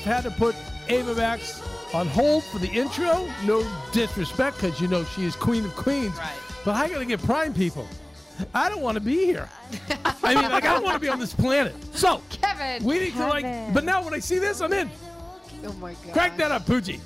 Have had to put Ava Max on hold for the intro. No disrespect, because you know she is Queen of Queens. Right. But I got to get Prime people. I don't want to be here. I mean, like I don't want to be on this planet. So Kevin. we need to like. But now when I see this, I'm in. oh my god. Crack that up, Poochie.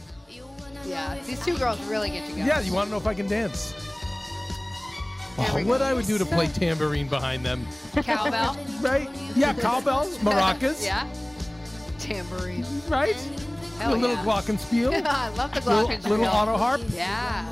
Yeah, these two girls really get together. Yeah, you want to know if I can dance? Oh, what. I would do to play tambourine behind them, Cowbell. right? Yeah, cowbells, maracas, yeah. Tambourine. right? Hell a little yeah. glockenspiel, I love the glockenspiel. little auto harp. Yeah.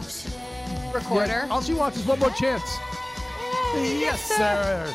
Recorder. Yeah, all she wants is one more chance. Yes, sir.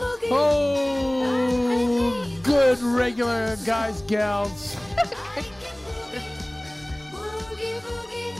Boogie. Oh, good regular guys, gals. Boogie, boogie.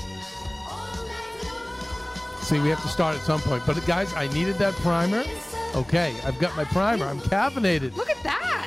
All night long. See, we have to start at some point. But guys, I needed that primer. Okay, I've got my primer. I'm caffeinated. Look at that.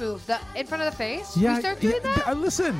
Look at that dance move. The, in front of the face. Yeah, we start doing yeah, that. uh, listen,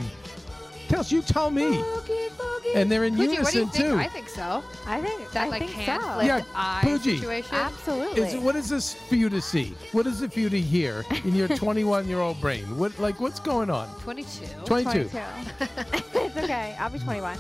Kels, you tell me. Boogie, boogie. And they're in Poochie, what do you unison think? too. I think so. I think That I like think hand so. flip Yeah, eye Poochie. situation. Absolutely. Is what is this for you to see? What is it for you to hear in your 21 year old brain? What like what's going on? 22. 22. 22. it's okay. I'll be 21.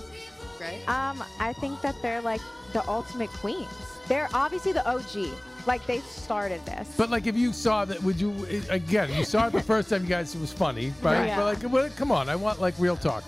Right? Um, I think that they're like the ultimate queens. They're obviously the OG. Like they started this. But like, if you saw that, would you again? You saw it the first time, you guys. It was funny, right? Yeah. But like, what, come on, I want like real talk.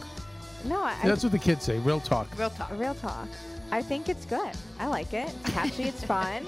no, I, That's what the kids say, real talk. Real talk. real talk. I think it's good. I like it. It's catchy. it's fun.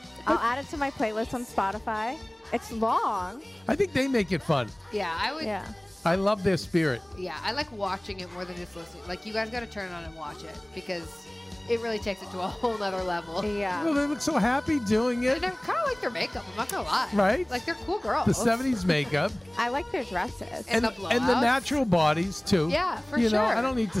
I'll add it to my playlist on Spotify. It's long. I think they make it fun. Yeah, I would. Yeah. I love their spirit. Yeah, I like watching it more than just listening. Like you guys got to turn it on and watch it because it really takes it to a whole nother level. Yeah. Well, they look so happy doing it. And I kind of like their makeup. I'm not gonna lie. Right? Like they're cool girls. The 70s makeup I like their dresses. And and, the and the natural bodies too. Yeah, for you know, sure. I don't need to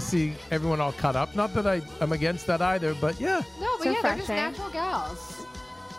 see everyone all cut up. Not that I am against that either, but yeah. No, but So yeah, they're just natural gals.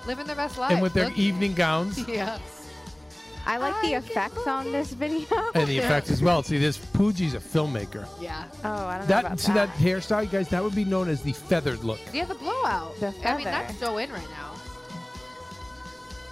living their best life. and with their Look- evening gowns yeah. I like the I effects on this video. and the effects as well. See, this Pooji's a filmmaker. Yeah. oh, I don't know That about see that. that hairstyle, you guys. That would be known as the feathered look. Yeah, the blowout. The I mean, feather. that's so in right now.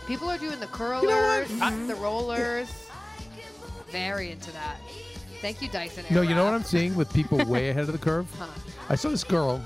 People are doing the curlers, You know? I- the mm-hmm. rollers. Very into that. Thank you, Dyson. No, you know what I'm seeing with people way ahead of the curve. Huh. I saw this girl.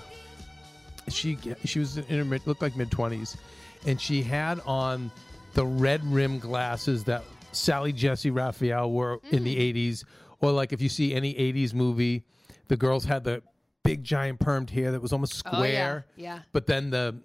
She she was in her mid, looked like mid twenties, and she had on the red rim glasses that Sally Jessy Raphael wore in the Mm. '80s, or like if you see any '80s movie, the girls had the big giant permed hair that was almost Oh, yeah. square, Yeah. but then the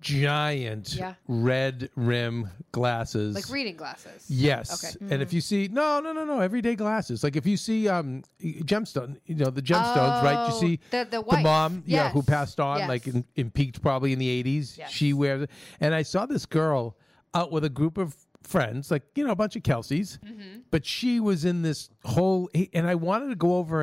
giant Yeah. red rim glasses, Like reading glasses. Yes. Okay. And if you see no, no, no, no, everyday glasses. Like if you see um gemstone, you know, the gemstones, right? You Oh, see the- the wife. mom, yeah, who passed on Yes. like in, in peaked probably in the 80s. Yes. She wears it. And I saw this girl out with a group of friends, like, you know, a bunch of Kelseys. Mm-hmm. But she was in this whole and I wanted to go over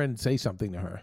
and say something to her.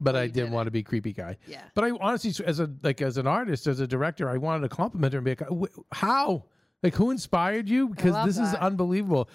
But I didn't didn't. want to be creepy guy. Yeah. But I honestly, as a like as an artist, as a director, I wanted to compliment her and be like, "How? Like, who inspired you? Because this is unbelievable.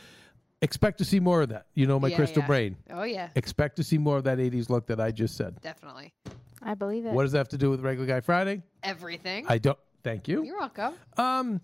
Expect to see more of that. You know, my Yeah, crystal yeah. brain. Oh yeah, Expect to see more of that '80s look that I just said. definitely. I believe it. What does that have to do with Regular Guy Friday? Everything. I don't. Thank you. You're welcome. Um.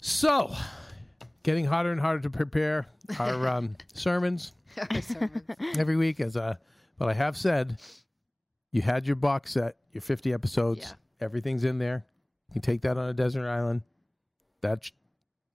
So, getting harder and harder to prepare our um, sermons Our sermons. every week. As a, but I have said, you had your box set, your 50 episodes. Yeah. Everything's in there. You can take that on a desert island. That sh-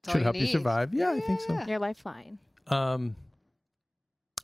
all should you help you need. survive. Yeah, I think so. Yeah. Your lifeline. Um,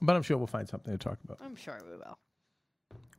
but I'm sure we'll find something to talk about. I'm sure we will.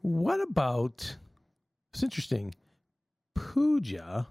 What about? It's interesting. Pooja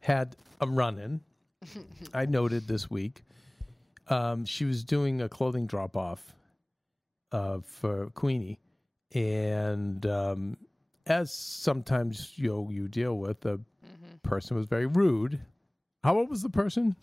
had a run-in. I noted this week. Um, she was doing a clothing drop-off uh, for Queenie, and um, as sometimes you know, you deal with, the Mm-hmm. person was very rude. How old was the person?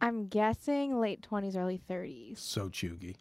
I'm guessing late 20s, early 30s. So chuggy.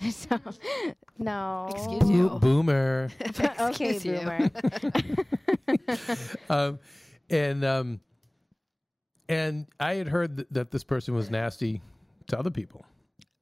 so, no. Excuse you. Bo- boomer. okay, Excuse you. boomer. um, and um, and I had heard th- that this person was nasty to other people.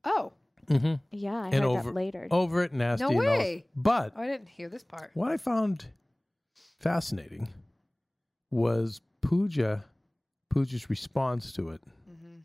Oh, Mm-hmm. yeah, I And heard over that later. over it, nasty. No and all- way. But oh, I didn't hear this part. what I found fascinating was Pooja, Pooja's response to it. Mm-hmm.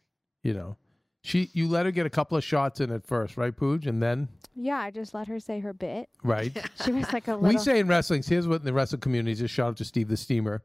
You know, she you let her get a couple of shots in at first, right, Pooj, and then Yeah, I just let her say her bit. right. She was like a little. we say in wrestling. Here's what in the wrestling community. Just shout out to Steve the Steamer.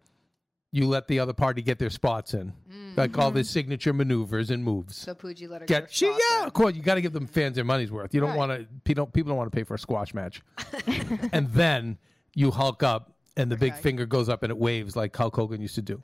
You let the other party get their spots in, like all the signature maneuvers and moves. So Pooji let her Get get she, spots yeah, in. of course. You got to give them fans their money's worth. You don't Right. want to. People don't, people don't want to pay for a squash match. and then you hulk up, and the big finger goes up, and it waves like Hulk Hogan used to do.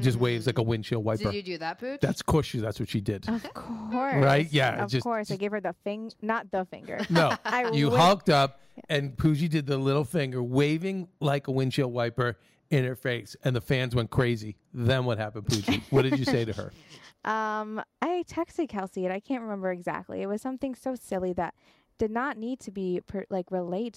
Just waves like a windshield wiper. Mm. Did you do that, Pooch? That's of course she. That's what she did. Of course. Right? Yeah, Of just- course. I gave her the thing, not the finger. No, I you wish- hulked up, and Pooji did the little finger waving like a windshield wiper in her face, and the fans went crazy. Then what happened, Pooji? what did you say to her? Um, I texted Kelsey, and I can't remember exactly. It was something so silly that did not need to be per, like relayed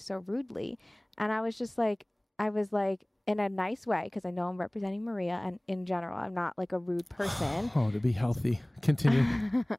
so rudely, and I was just like, I was like in a nice way because I know I'm representing Maria, and in general, I'm not like a rude person. Oh, to be healthy. Continue.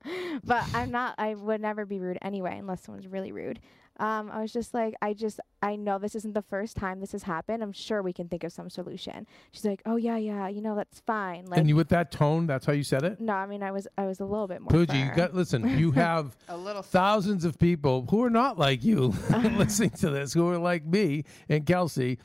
but I'm not. I would never be rude anyway, unless someone's really rude. Um, I was just like, I just, I know this isn't the first time this has happened. I'm sure we can think of some solution. She's like, oh yeah, yeah, you know that's fine. Like, and you with that tone, that's how you said it? no, I mean, I was, I was a little bit more. Pooji, you got listen, you have a little. thousands of people who are not like you listening to this, who are like me and Kelsey.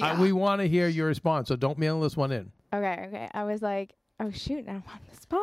Uh, we want to hear your response, so don't mail this one in. Okay, okay. I was like, oh shoot, now I'm on the spot.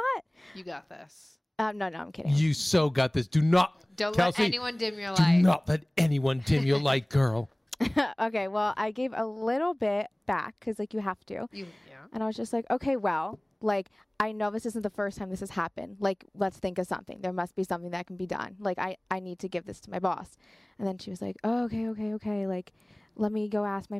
you got this. Um, no, no, I'm kidding. You so got this. Do not, Don't Kelsey, let anyone dim your do light. not let anyone dim your light, girl. okay, well, I gave a little bit back because like you have to, You, yeah. and I was just like, okay, well, like I know this isn't the first time this has happened. Like, let's think of something. There must be something that can be done. Like, I I need to give this to my boss. And then she was like, oh, okay, okay, okay. Like, let me go ask my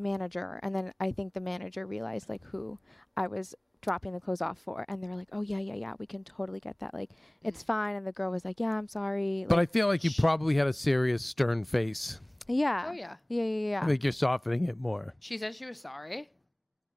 manager. And then I think the manager realized like who I was dropping the clothes off for, and they were like, oh yeah, yeah, yeah, we can totally get that. Like, it's fine. And the girl was like, yeah, I'm sorry. But I feel like you probably had a serious, stern face. yeah, Oh yeah. yeah, yeah, yeah. I think you're softening it more. She said she was sorry.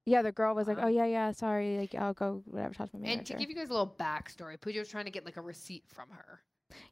yeah, the girl was like, "Oh yeah, yeah, sorry, like I'll go whatever talk to my And to give you guys a little backstory, Pooja was trying to get like a receipt from her.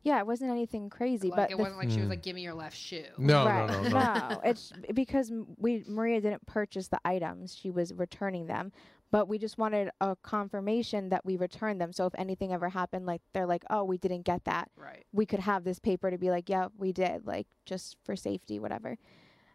yeah, it wasn't anything crazy, Like but it wasn't like she was Hmm. like, "Give me your left shoe." No, right. no, no, no. it's because we Maria didn't purchase the items; she was returning them. But we just wanted a confirmation that we returned them. So if anything ever happened, like they're like, "Oh, we didn't get that," Right. we could have this paper to be like, "Yeah, we did," like just for safety, whatever.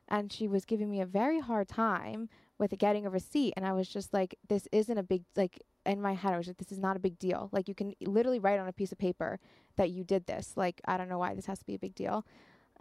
And she was giving me a very hard time with getting a receipt, and I was just like, "This isn't a big like." In my head, I was like, "This is not a big deal. Like you can literally write on a piece of paper that you did this. Like I don't know why this has to be a big deal."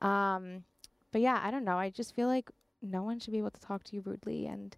Um, but yeah, I don't know. I just feel like no one should be able to talk to you rudely and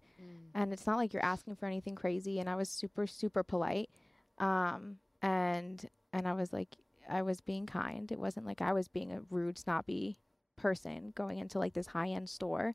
and it's not like you're asking for anything crazy and I was super super polite. Um and and I was like I was being kind. It wasn't like I was being a rude snobby person going into like this high-end store.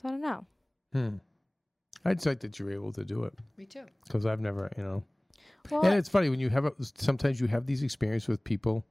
So I don't know. Hmm. I'd like that you were able to do it Me too. because I've never, you know. Well, and it's funny when you have a, sometimes you have these experiences with people,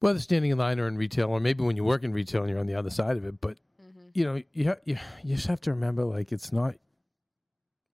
whether standing in line or in retail, or maybe when you work in retail and you're on the other side of it. But. You know, you ha- you, you just have to remember, like it's not,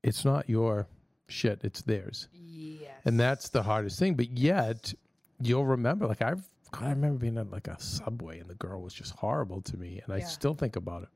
it's not your shit; it's theirs, Yes. and that's the hardest thing. But yet, you'll remember. Like I've, God, I remember being at like a subway, and the girl was just horrible to me, and I Yeah. still think about it.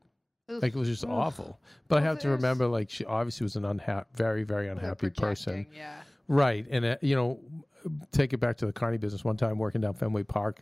Oof. Like it was just Ugh. awful. But I Well, have to there's- remember, like she obviously was an unhappy, very, very They're unhappy person. projecting, Yeah. Right. And, uh, you know, take it back to the Carney business. One time working down Fenway Park,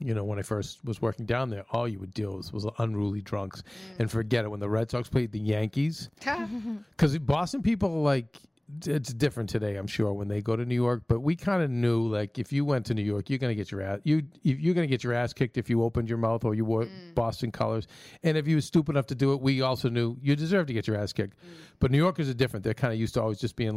you know, when I first was working down there, all you would deal with was unruly drunks. Mm. And forget it, when the Red Sox played the Yankees, because Boston people, like, it's different today, I'm sure, when they go to New York. But we kind of knew, like, if you went to New York, you're gonna get your ass you you're gonna get your ass kicked if you opened your mouth or you wore Mm. Boston colors. And if you were stupid enough to do it, we also knew you deserve to get your ass kicked. Mm. But New Yorkers are different. They're kind of used to always just being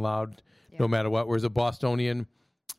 loud, no matter what. Whereas a Bostonian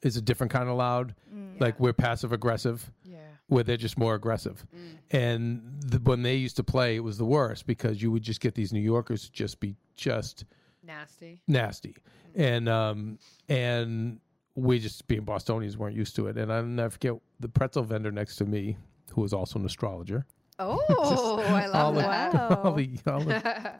is a different kind of loud. Mm. Like we're passive aggressive, Yeah. Where they're just more aggressive. Mm. And the, when they used to play, it was the worst because you would just get these New Yorkers to just be just Nasty. nasty, and um and we just being Bostonians weren't used to it. And I'll never forget the pretzel vendor next to me, who was also an astrologer. Oh, I all love the, that. Wow. all the all the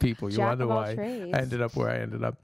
people. You wonder why trades. I ended up where I ended up.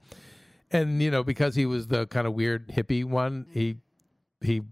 And you know, because he was the kind of weird hippie one, he he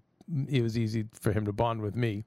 it was easy for him to bond with me.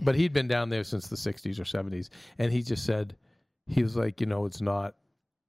But he'd been down there since the '60s or '70s, and he just said he was like, you know, it's not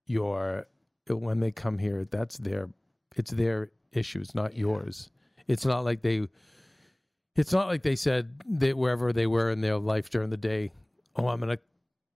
your when they come here, that's their it's their issues, not Yeah. yours. It's not like they. It's not like they said that wherever they were in their life during the day, oh, I'm gonna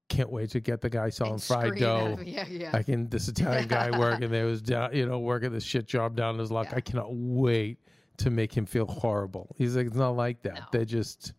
can't wait to get the guy selling And fried dough. Yeah, yeah. I can this Italian guy working there was down, you know working this shit job down in his luck. Yeah. I cannot wait to make him feel horrible. He's like, it's not like that. No. They're just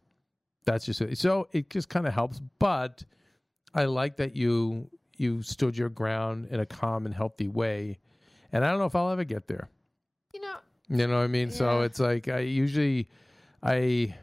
that's just it. so it just kind of helps. But I like that you you stood your ground in a calm and healthy way, and I don't know if I'll ever get there. you know, You know what I mean? So it's like I usually I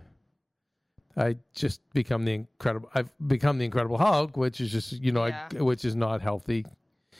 I just become the incredible I've become the incredible Hulk, which is just you know, Yeah. I, which is not healthy.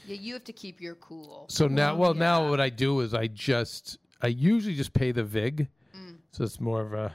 yeah, you have to keep your cool. So now well now what I do is I just I usually just pay the VIG. Mm, So it's more of a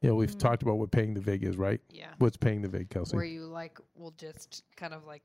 you know, we've Mm. talked about what paying the VIG is, right? yeah. What's paying the VIG, Kelsey? Where you like will just kind of like,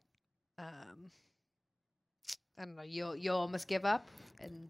um, I don't know. You'll you'll almost give up and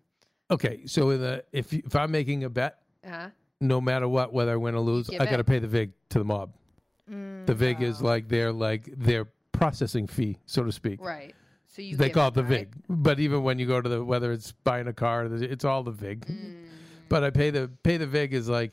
okay, so in the if you, if I'm making a bet, uh no matter what, whether I win or lose, I got to pay the VIG to the mob. Mm. The VIG is Oh. like their like their processing fee, so to speak. right. So you they call it the right? VIG. But even when you go to the whether it's buying a car, it's all the VIG. Mm, But I pay the pay the VIG is like,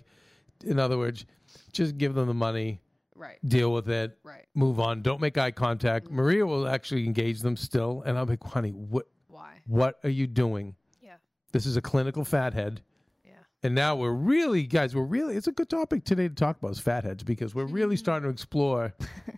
in other words, just give them the money, right, deal with it, right. move on. Don't make eye contact. Mm. Maria will actually engage them still, and I'm like, honey, what Why? what are you doing? Yeah. This is a clinical fathead. Yeah. And now we're really, guys, we're really, it's a good topic today to talk about is fatheads because we're really starting to explore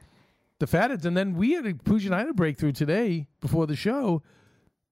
the fatheads. And then we had a, Pooja and I had a breakthrough today before the show,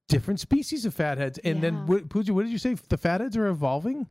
different species of fatheads. And Yeah. then, what, Pooja, what did you say? The fatheads are evolving,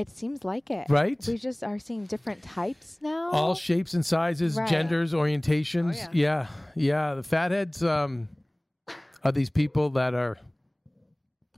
It seems like it. right? We just are seeing different types now. All shapes and sizes, Right. genders, orientations. Oh, yeah. yeah. The fatheads um, are these people that are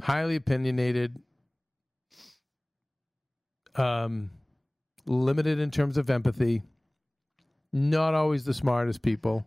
highly opinionated, um, limited in terms of empathy, not always the smartest people,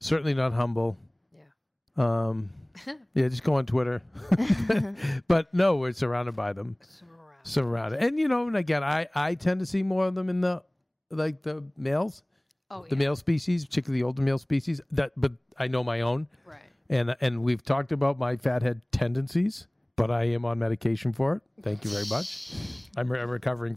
certainly not humble. Yeah. Um, yeah, just go on Twitter. but no, we're surrounded by them. Surrounded, and you know, and again, I I tend to see more of them in the like the males, Oh, the yeah. male species, particularly the older male species. That, but I know my own, Right. and and we've talked about my fathead tendencies. But I am on medication for it. Thank you very much. I'm a recovering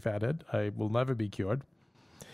fathead. I will never be cured.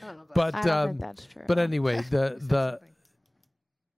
I don't know about But don't um, that's true. but anyway, the the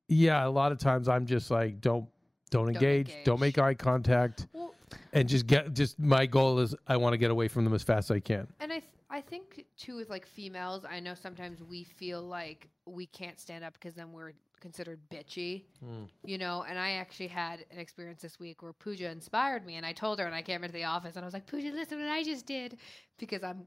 yeah, a lot of times I'm just like, don't don't engage, don't engage. make eye contact, Well, and just get. Just my goal is I want to get away from them as fast as I can. And I, th- I think too with like females, I know sometimes we feel like we can't stand up because then we're considered bitchy, hmm. you know. And I actually had an experience this week where Pooja inspired me, and I told her, and I came into the office, and I was like, Pooja, listen what I just did, because I'm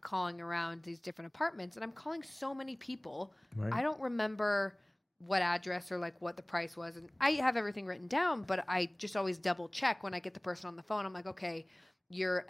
calling around these different apartments, and I'm calling so many people. Right. I don't remember what address or like what the price was, and I have everything written down, but I just always double check when I get the person on the phone. I'm like, okay, you're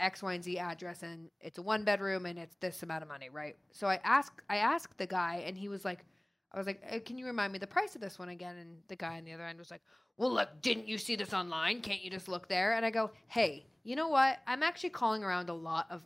X, Y, and Z address, and it's a one bedroom, and it's this amount of money, right? So I asked, I asked the guy, and he was like, I was like, "Uh, can you remind me the price of this one again? And the guy on the other end was like, well, look, didn't you see this online? Can't you just look there? And I go, hey, you know what? I'm actually calling around a lot of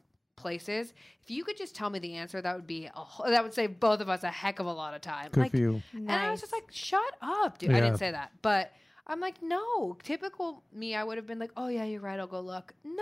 places. If you could just tell me the answer, that would be a, wh- that would save both of us a heck of a lot of time. Good like, for you. and I was just like, shut up, dude. I didn't say that. But I'm like, no. Typical me, I would have been like, oh, yeah, you're right. I'll go look. No.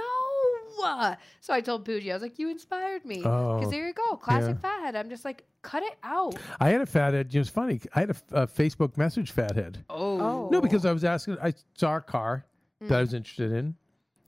So I told Pooji, I was like, you inspired me. Because Oh, there you go. Classic yeah. fathead. I'm just like, cut it out. I had a fathead. You know, it's funny. I had a Facebook message fathead. Oh. No, because I was asking. I saw a car that I Mm. was interested in,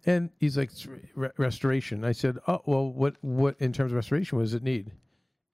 and he's like re- restoration. I said, "Oh, well, what what in terms of restoration what does it need?"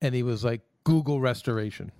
And he was like, "Google restoration."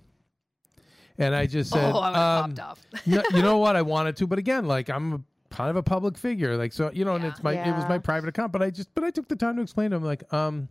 And I just said, oh, I um, popped off. you, you know what? I wanted to, but again, like I'm a, kind of a public figure, like so, you know, and it's my it was my private account, but I just but I took the time to explain to him, like, um,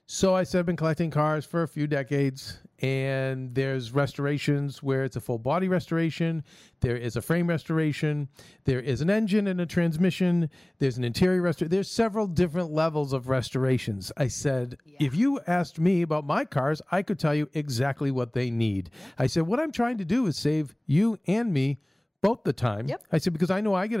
so I said I've been collecting cars for a few decades, and there's restorations where it's a full body restoration, there is a frame restoration, there is an engine and a transmission, there's an interior restoration. There's several different levels of restorations. I said, if you asked me about my cars, I could tell you exactly what they need. I said, what I'm trying to do is save you and me both the time. Yep. I said, because I know I get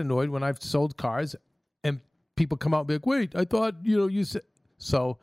annoyed when I've sold cars and people come out and be like, wait, I thought, you know, you said. So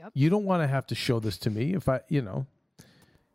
Yep. you don't want to have to show this to me if I, you know.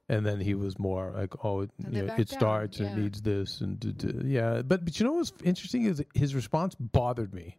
And then he was more like, oh, it, you know, it down, starts and it needs this and d- d- yeah. But but you know what's interesting is his response bothered me,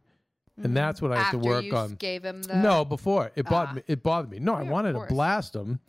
and that's what I have After to work you on. gave him the No, before it bothered Ah. me. It bothered me. No, I Yeah, of wanted to blast him.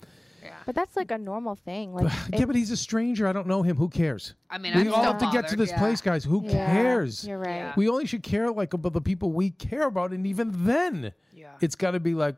Yeah. But that's like a normal thing. Like, yeah, it- but he's a stranger. I don't know him. Who cares? I mean, we I'm all still have to get to this yeah. place, guys. Who Yeah, cares? You're right. Yeah. We only should care like about the people we care about, and even then, Yeah. it's got to be like,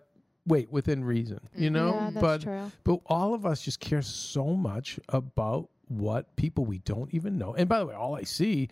wait, within reason, you know. Yeah, that's but true. but all of us just care so much about what people we don't even know. And by the way, all I see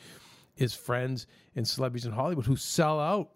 is friends and celebrities in Hollywood who sell out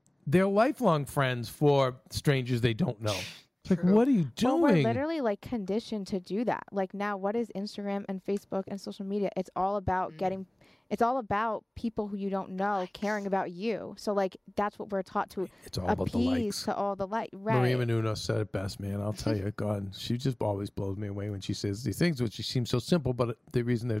their lifelong friends for strangers they don't know. It's like, what are you doing Well, we're doing? literally like conditioned to do that. Like now, what is Instagram and Facebook and social media? It's all about Mm. getting. It's all about people who you don't know caring about you. So like that's what we're taught to it's all about the appease likes. to all the like. Right. Maria Menounos said it best, man. I'll tell you, God, she just always blows me away when she says these things, which seem so simple, but the reason they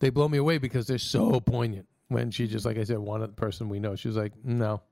they blow me away because they're so poignant. When she just, like I said, one of the person we know, she was like, "No,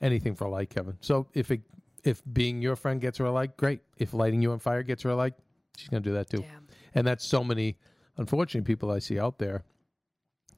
anything for a like, Kevin." So if it, if being your friend gets her a like, great. If lighting you on fire gets her a like, she's gonna do that too. Damn. And that's so many unfortunate people I see out there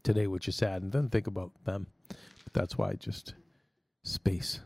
today, which is sad. And then think about them. But that's why just space.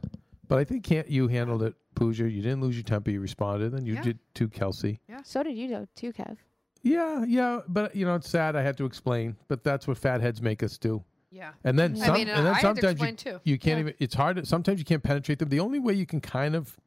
But I think can't you handled it, Pooja. You didn't lose your temper. You responded, and you Yeah. did too, Kelsey. Yeah. So did you though too, Kev. Yeah, yeah. But you know, it's sad. I had to explain. But that's what fatheads make us do. Yeah. And then some, I mean, and then I had to sometimes you, explain too. you can't Yeah. even. It's hard. to- Sometimes you can't penetrate them. The only way you can kind of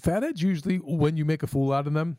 fatheads usually when you make a fool out of them,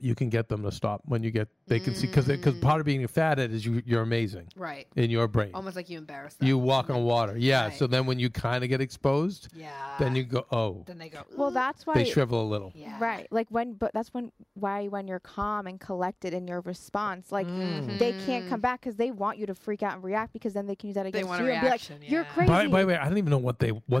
you can get them to stop when you get they can see because because Mm. part of being a fathead is you you're amazing Right. in your brain. Almost like you embarrass them. You walk on water. Yeah. Right. So then when you kind of get exposed, Yeah. then you go oh Then they go. Well, that's why. they shrivel a little. Yeah. Right. Like when, but that's when why when you're calm and collected in your response, like Mm. they can't come back because they want you to freak out and react because then they can use that against want a you and be like, reaction, "You're yeah. crazy." By, by the way, I don't even know what they what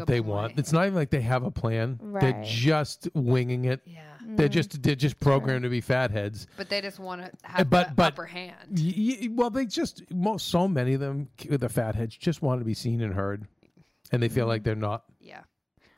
Good they point. want. It's not even like they have a plan. They're just winging it. Yeah. They're just they're just programmed to be fatheads. But they just want to have but- the but- upper hand. Y- y- well, they just most so many of them the fatheads just want to be seen and heard, and they feel like they're not, Yeah.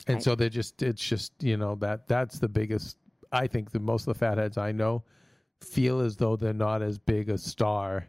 and Right. so they're just it's just you know that that's the biggest. I think the most of the fatheads I know feel as though they're not as big a star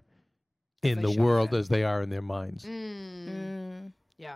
in the world it. as they are in their minds. Mm. Mm. Yeah.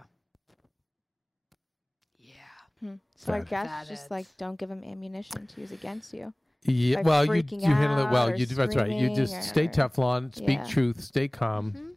Yeah. Hmm. So I guess Fat just heads. like don't give them ammunition to use against you. Yeah, well, you you handle it well. You do that's right. You just screaming stay Teflon, speak Yeah. truth, stay calm, Mhm.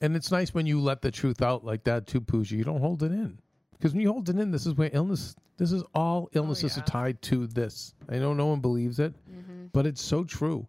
and it's nice when you let the truth out like that too, Pooja. You don't hold it in because when you hold it in, this is where illness. This is all illnesses yeah. are tied to this. I know no one believes it, Mhm. but it's so true.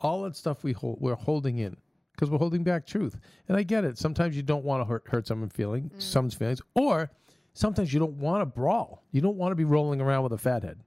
All that stuff we hold, we're holding in because we're holding back truth. And I get it. Sometimes you don't want to hurt, hurt someone's feeling, someone's feelings, or sometimes you don't want to brawl. You don't want to be rolling around with a fathead.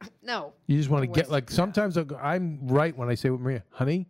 No. You just want to get like sometimes go- I'm right when I say with Maria, honey,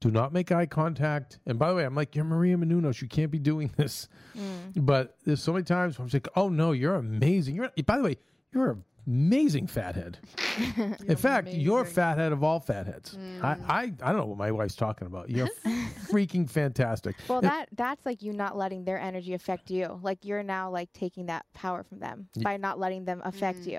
do not make eye contact. And by the way, I'm like, you're Maria Menounos. You can't be doing this. Mm. But there's so many times where I'm like, oh no, you're amazing. You're by the way, you're an amazing fathead. In fact, you're fathead of all fatheads. Mm. I, I I don't know what my wife's talking about. You're freaking fantastic. Well, It- that that's like you not letting their energy affect you. Like you're now like taking that power from them Ye- by not letting them affect Mm, you.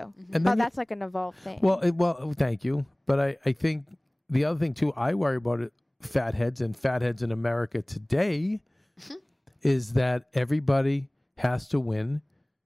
mhm. and Oh, then that's like an evolved thing. Well, it, well, thank you. But I, I think the other thing too, I worry about it, fatheads and fatheads in America today, Mm-hmm. is that everybody has to win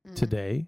Mm. today,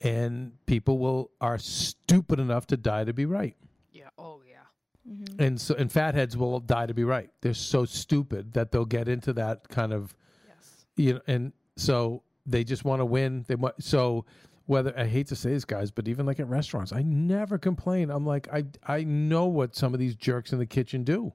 and people will are stupid enough to die to be right, Yeah. Oh yeah. Mhm. and so and fatheads will die to be right. They're so stupid that they'll get into that kind of Yes. you know, and so they just want to win. They want so whether I hate to say this, guys, but even like at restaurants, I never complain. I'm like, I I know what some of these jerks in the kitchen do.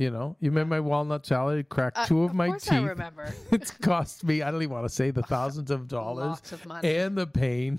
You know, you remember my walnut salad? It cracked Uh, two of, my course teeth. I remember. it's cost me. I don't even want to say the thousands of dollars of money. and the pain.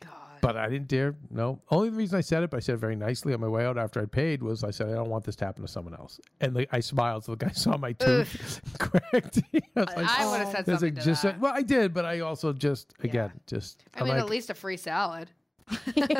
God. But I didn't dare. No, only the reason I said it, but I said it very nicely on my way out after I paid, was I said I don't want this to happen to someone else. And the, I smiled, so the guy saw my tooth cracked. I like, I would have Oh. said something to just that. well, I did, but I also just Yeah. again just. I I'm mean, like, at least a free salad.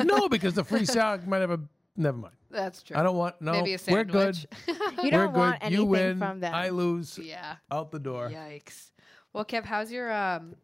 no, because the free salad might have a. Never mind. That's true. I don't want no. Maybe a we're good. sandwich. you we're don't good. want anything you win. from them. I lose. yeah. Out the door. Yikes. Well, Kev, how's your um?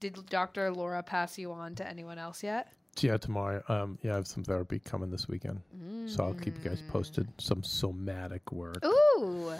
Did Dr. Laura pass you on to anyone else yet? Yeah, tomorrow. Um, yeah, I have some therapy coming this weekend, so I'll keep you guys posted. Some somatic work. Mm. Ooh.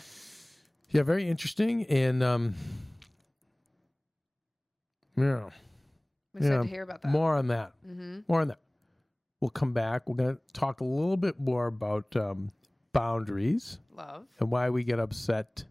Yeah, very interesting. And um, yeah, I'm excited Yeah, to hear about that. more on that. Mm-hmm. More on that. We'll come back. We're going to talk a little bit more about um, boundaries Love. and why we get upset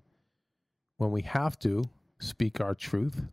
when we have to speak our truth.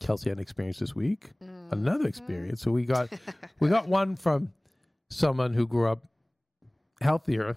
Kelsey had an experience this week. Mm. Another experience. So we got we got one from someone who grew up healthier.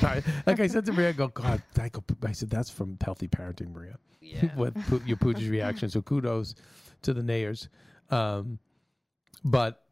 Like I said to Maria, I go, God, I, go, I said that's from healthy parenting, Maria. Yeah. with your Pooja's reaction. So kudos to the Nayers. Um, but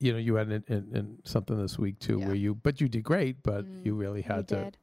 you know, you had in, in, in something this week too, Yeah. where you, but you did great, but Mm. you really had to, did.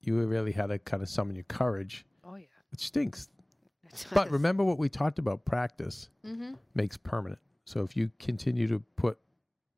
you really had to kind of summon your courage. Oh yeah. It stinks, but remember what we talked about: practice Mm-hmm. makes permanent. So if you continue to put,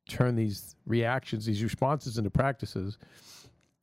turn these reactions, these responses into practices,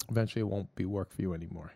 eventually it won't be work for you anymore.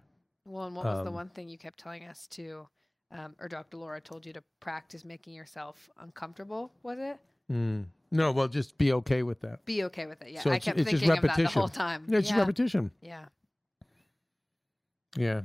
Well, and what was the Um, one thing you kept telling us to, um, or Dr. Laura told you to practice making yourself uncomfortable? Was it? Mm. No, well, just be okay with that. Be okay with it. Yeah, So I it's- kept it's just thinking of that the repetition. whole time. Yeah, it's just yeah. repetition. yeah. Yeah.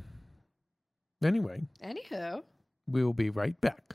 Anyway, Anywho, we will be right back.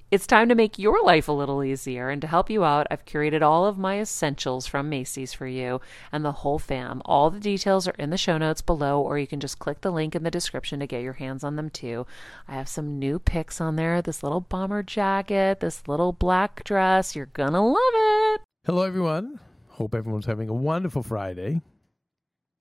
It's time to make your life a little easier, and to help you out, I've curated all of my essentials from Macy's for you and the whole fam. All the details are in the show notes below, or you can just click the link in the description to get your hands on them too. I have some new picks on there this little bomber jacket, this little black dress. You're gonna love it. Hello, everyone. Hope everyone's having a wonderful Friday.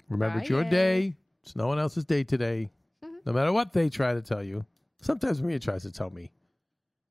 Remember, it's your day. It's no one else's day today. Mm-hmm. No matter what they try to tell you. Sometimes Maria tries to tell me.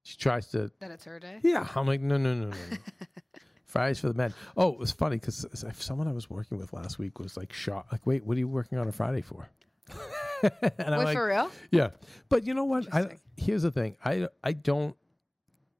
She tries to, That it's her day. yeah. I'm like, no, no, no, no. no. Fridays for the men. Oh, it was funny because someone I was working with last week was like shocked. Like, wait, what are you working on a Friday for? and I'm like, for real? yeah, but you know what? I, here's the thing. I I don't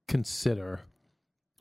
consider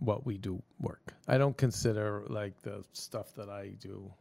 what we do work. I don't consider like the stuff that I do.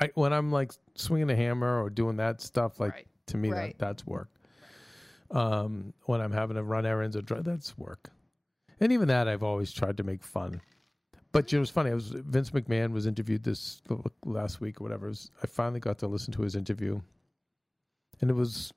I when I'm like swinging a hammer or doing that stuff, like Right. to me Right. that that's work. Um, when I'm having to run errands or drive, that's work. And even that, I've always tried to make fun. But you know, it was funny. I was Vince McMahon was interviewed this last week or whatever. Was, I finally got to listen to his interview, and it was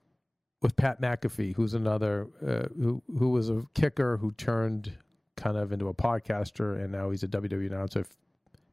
with Pat McAfee, who's another uh, who who was a kicker who turned kind of into a podcaster, and now he's a WWE announcer.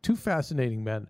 Two fascinating men,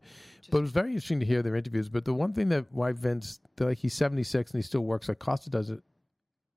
but it was very interesting to hear their interviews. But the one thing that why Vince, like he's seventy six and he still works like Costa does it,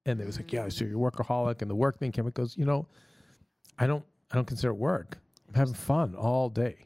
and they was like, yeah, so you're a workaholic, and the work thing came. It goes, you know, I don't I don't consider it work. I'm having fun all day,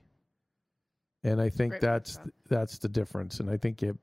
and I think Great that's it. that's the difference. And I think it,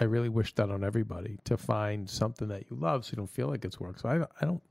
I really wish that on everybody to find something that you love, so you don't feel like it's work. So I I don't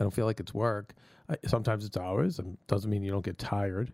I don't feel like it's work. I, sometimes it's hours, and doesn't mean you don't get tired.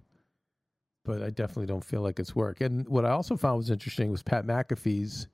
But I definitely don't feel like it's work. And what I also found was interesting was Pat McAfee's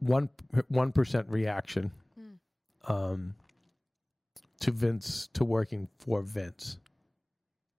one one percent reaction Hmm. um, to Vince to working for Vince.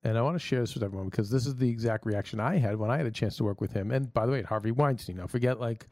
And I want to share this with everyone because this is the exact reaction I had when I had a chance to work with him. And by the way, Harvey Weinstein. Now forget like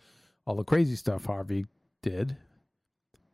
all the crazy stuff Harvey did,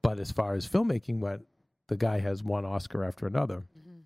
but as far as filmmaking went, the guy has one Oscar after another. Mhm.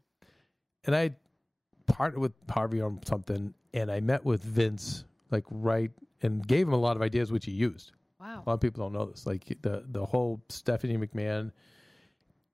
And I partnered with Harvey on something, and I met with Vince like right and gave him a lot of ideas which he used. Wow. A lot of people don't know this. Like the the whole Stephanie McMahon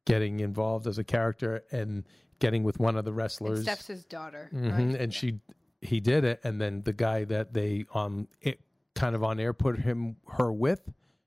getting involved as a character and getting with one of the And wrestlers, Steph's his daughter. Mhm, right? and Yeah. she he did it, and then the guy that they um it kind of on air put him her with,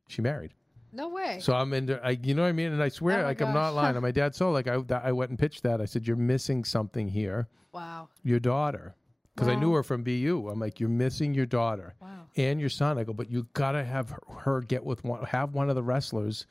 she married. No way. So I'm into, I, you know what I mean? And I swear, Oh like I'm not gosh. lying. On my dad's soul, like I, I went and pitched that. I said, "You're missing something here. wow. Your daughter." Because I knew her from BU. I'm like, you're missing your daughter Wow. and your son. I go, but you gotta have her, her get with one, have one of the wrestlers,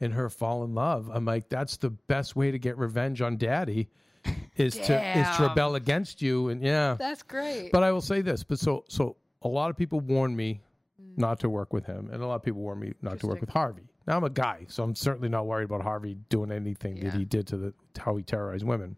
and her fall in love. I'm like, that's the best way to get revenge on daddy, is to is to rebel against you. And yeah, That's great. but I will say this. But so so a lot of people warned me Mm. not to work with him, and a lot of people warned me not to work with Harvey. Now I'm a guy, so I'm certainly not worried about Harvey doing anything Yeah. that he did to the how he terrorized women.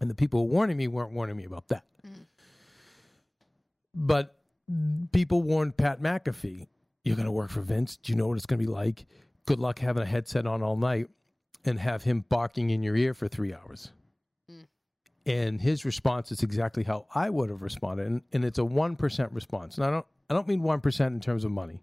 And the people warning me weren't warning me about that. Mm. But people warned Pat McAfee, "You're going to work for Vince. Do you know what it's going to be like? Good luck having a headset on all night and have him barking in your ear for three hours." Mm. And his response is exactly how I would have responded, and, and it's a one percent response. And I don't, I don't mean one percent in terms of money.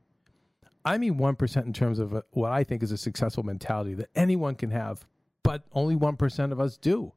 I mean one percent in terms of a, what I think is a successful mentality that anyone can have, but only one percent of us do.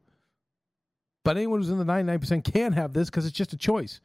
But anyone who's in the ninety nine percent can have this because it's just a choice.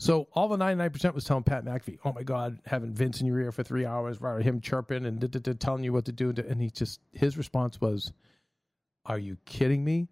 So all the ninety nine percent was telling Pat McAfee, "Oh my God, having Vince in your ear for three hours, right, him chirping and telling you what to do," and he just his response was, "Are you kidding me?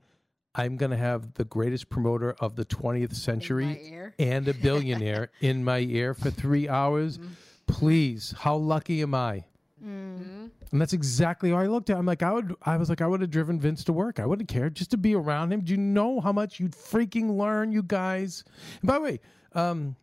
I'm going to have the greatest promoter of the twentieth century and a billionaire in my ear for three hours. Please, how lucky am I? Mm. Mhm. And that's exactly how I looked at. it. I'm like, I would, I was like, I would have driven Vince to work. I wouldn't care just to be around him. Do you know how much you'd freaking learn, you guys? And by the way, um,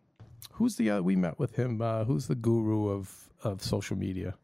who's the uh, we met with him? Uh, who's the guru of of social media?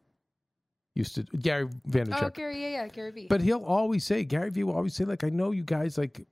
Used to Gary Vaynerchuk. Oh, Gary. Yeah, yeah, Gary V. But he'll always say, Gary Vee will always say, like, I know you guys like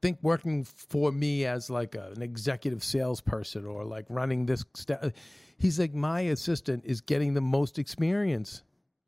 think working for me as like a, an executive salesperson or like running this. St-. He's like, my assistant is getting the most experience.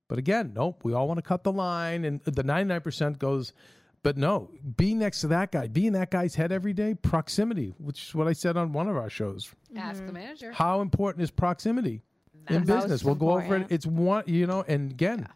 But again, nope, we all want to cut the line. And the 99% goes, but no, be next to that guy, be in that guy's head every day, proximity, which is what I said on one of our shows. Ask the manager. How important is proximity in business? We'll go over it. It's one, you know, and again,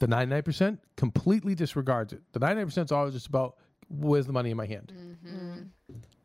The 99% completely disregards it. The 99% is always just about where's the money in my hand. Mm-hmm.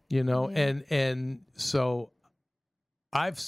You know, Yeah. and and so I've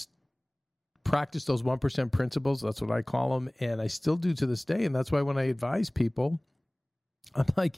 practiced those 1% principles, that's what I call them, and I still do to this day and that's why when I advise people I'm like,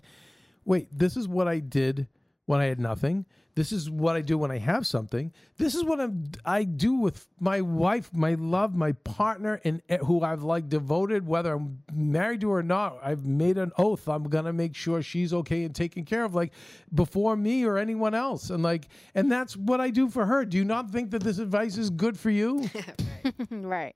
"Wait, this is what I did when I had nothing. This is what I do when I have something. This is what I'm, I do with my wife, my love, my partner, and eh, who I've like devoted, whether I'm married to her or not. I've made an oath. I'm gonna make sure she's okay and taken care of, like before me or anyone else. And like, and that's what I do for her. Do you not think that this advice is good for you? right.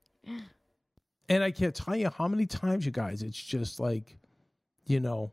And I can't tell you how many times, you guys, it's just like, you know,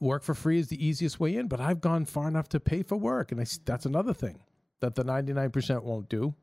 work for free is the easiest way in, but I've gone far enough to pay for work. And I, that's another thing that the 99% won't do.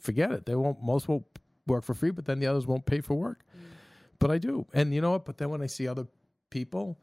Forget it. They won't, most won't work for free, but then the others won't pay for work. But I do. And you know what? But then when I see other people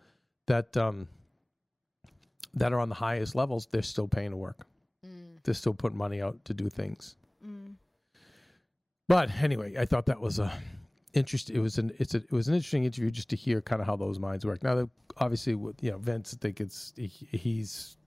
that, um, that are on the highest levels, they're still paying to work. Mm. They're still putting money out to do things. Mm. But anyway, I thought that was a interest. It was an it's a, it was an interesting interview just to hear kind of how those minds work. Now, obviously, with you know Vince, I think it's he, he's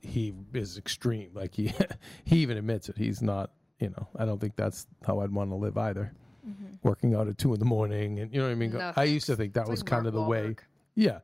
he is extreme. Like he he even admits it. He's not. You know, I don't think that's how I'd want to live either. Mm-hmm. Working out at two in the morning, and you know what I mean. No, I used to think that It's was like kind of the way. Wahlberg. Yeah,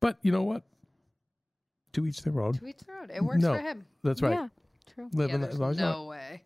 but you know what? To each their own. To each their own. It works No. for him. That's right. Yeah. True. Living yeah, that- as there's long as you're not no way.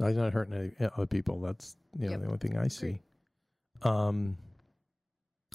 I'm not hurting any other people. That's you know Yep. the only thing I see. Um,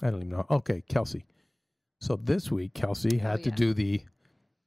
I don't even know. Okay, Kelsey. So this week, Kelsey had to yeah. do the.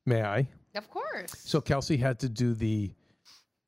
May I? Of course. So Kelsey had to do the,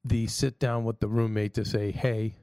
the sit down with the roommate to say, "Hey,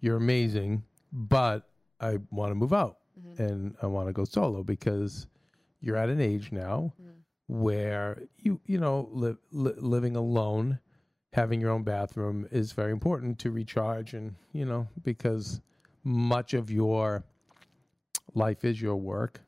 you're amazing, but I want to move out Mhm. and I want to go solo because you're at an age now Mhm. where you you know li- li- living alone having your own bathroom is very important to recharge and you know because much of your life is your work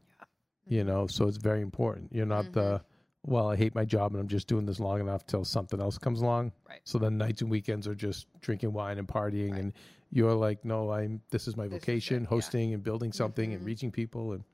you know so it's very important you're not the well i hate my job and i'm just doing this long enough till something else comes along Right. so then nights and weekends are just drinking wine and partying Right. and you're like no i'm this is my This is vocation yeah. hosting and building something and Mhm. reaching people and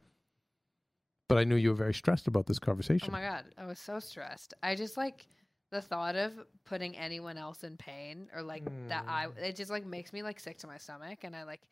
but i knew you were very stressed about this conversation Oh my god, I was so stressed. I just like the thought of putting anyone else in pain or like that I Mm. it just like makes me like sick to my stomach and I like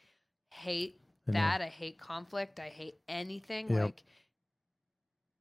hate I that. I hate conflict. I hate anything Yep. like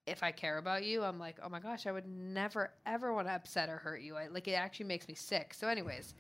if I care about you, I'm like, "Oh my gosh, I would never ever want to upset or hurt you." I like it actually makes me sick. So anyways,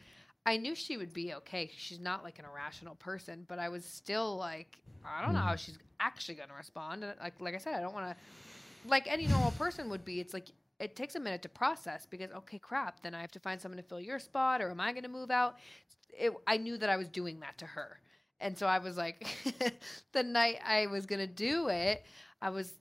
I knew she would be okay. She's not like an irrational person, but I was still like, I don't know Mm. how she's actually going to respond. And like like I said, I don't want to like any normal person would be. It's like it takes a minute to process because okay, crap, then I have to find someone to fill your spot, or am I going to move out? It, I knew that I was doing that to her, and so I was like, the night I was going to do it, I was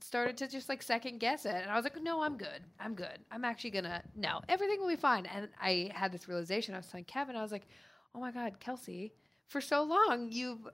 started to just like second guess it, and I was like, no, I'm good, I'm good, I'm actually gonna no, everything will be fine. And I had this realization. I was telling Kevin, I was like, oh my god, Kelsey, for so long you've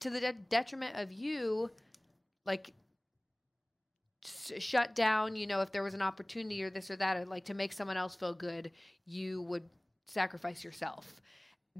to the de- detriment of you, like shut down you know if there was an opportunity or this or that or like to make someone else feel good you would sacrifice yourself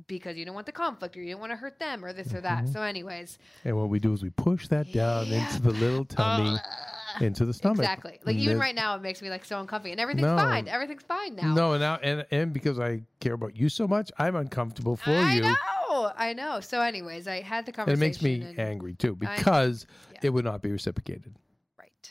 because you don't want the conflict or you don't want to hurt them or this or that Mhm. so anyways And what we do is we push that down Yeah. into the little tummy, Ugh. into the stomach. exactly like And even right now it makes me like so uncomfortable and everything's No. fine everything's fine now No, and now and and because I care about you so much, I'm uncomfortable for I you. know I know so anyways I had the And it makes me angry too because yeah. it would not be reciprocated.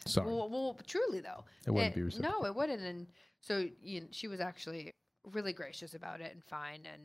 Sorry. Well, well truly though, It wouldn't Eh, be reciprocated. No, it wouldn't. And so you know, she was actually really gracious about it and fine. And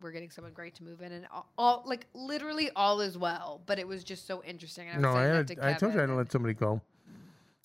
we're getting someone great to move in, and all, all like literally all is well. But it was just so interesting. And I was No, I, had, to I told you I didn't let somebody go,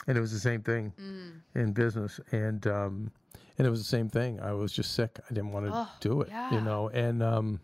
and it was the same thing and- in business, and um, and it was the same thing. I was just sick. I didn't want to Oh, do it, yeah. you know, and um, mm.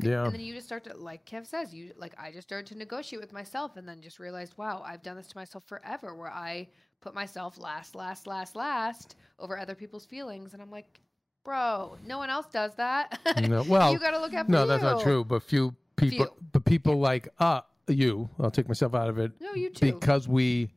Yeah, And then you just start to, like Kev says, you like I just started to negotiate with myself, and then just realized, wow, I've done this to myself forever, where I put myself last, last, last, last over other people's feelings, and I'm like, bro, no one else does that. No, well, you got to look for no, that's not true. But few people, Few. but people like uh you. I'll take myself out of it No, you too. because we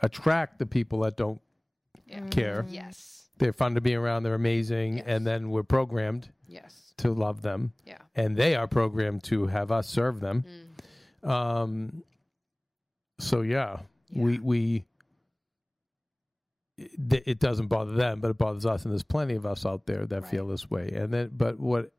attract the people that don't Yeah. care. Yes. They're fun to be around. They're amazing, Yes. and then we're programmed Yes. To love them, Yeah. and they are programmed to have us serve them. Mm. Um. So yeah, we Yeah. we. It, it doesn't bother them, but it bothers us, and there's plenty of us out there that feel this way. And then, but what,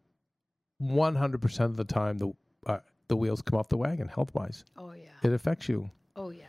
one hundred percent of the time, the uh, the wheels come off the wagon health wise. Oh yeah. It affects you. Oh yeah.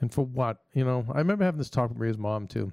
And for what? You know, I remember having this talk with Maria's mom too.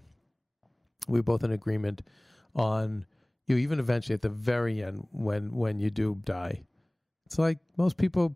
We were both in agreement on you even eventually at the very end when when you do die. It's like most people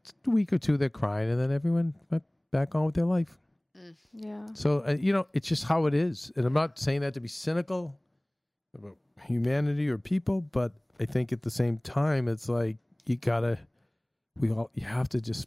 it's a week or two they're crying and then everyone went back on with their life. Yeah. So uh, you know, it's just how it is. And I'm not saying that to be cynical about humanity or people, but I think at the same time it's like you got to we all you have to just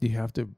you have to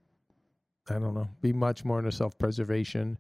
I don't know, be much more into self-preservation.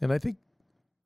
And I think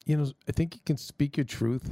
you know, I think you can speak your truth.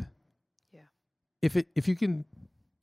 Yeah. If it if you can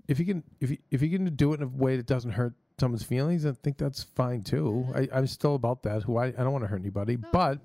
if you can if you, if you can do it in a way that doesn't hurt someone's feelings, I think that's fine too. I, I'm still about that. Who I, I don't want to hurt anybody, No. but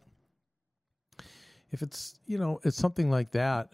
if it's you know it's something like that,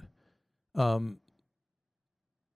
um,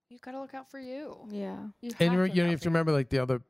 You gotta look out for you. Yeah. You have and you, to you know, you have to remember like the other,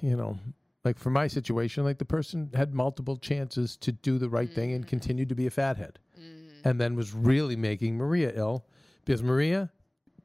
you know, like for my situation, like the person had multiple chances to do the right thing and continued to be a fathead. And then was really making Maria ill because Maria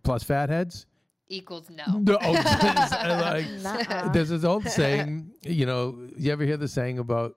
plus fatheads. Equals no. No, oh, like, Nuh-uh. there's this old saying, you know, you ever hear the saying about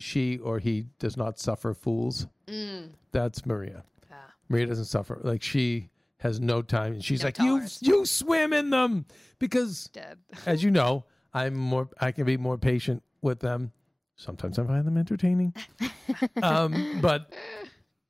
she or he does not suffer fools? Mm. That's Maria. Ah. Maria doesn't suffer. Like she has no time. And she's No like, you you swim in them because, Dead. as you know, I'm more. I can be more patient with them. Sometimes I find them entertaining. um, but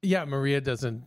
yeah, Maria doesn't.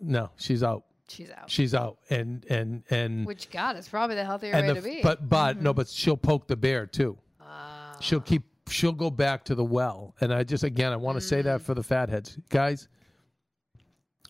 No, she's out. She's out. She's out. And and and Which God is probably the healthier way the, to be. but but no, but she'll poke the bear too. Ah. She'll keep. She'll go back to the well. And I just again, I want to say Mm. that for the fatheads, guys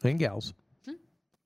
and gals. Hmm.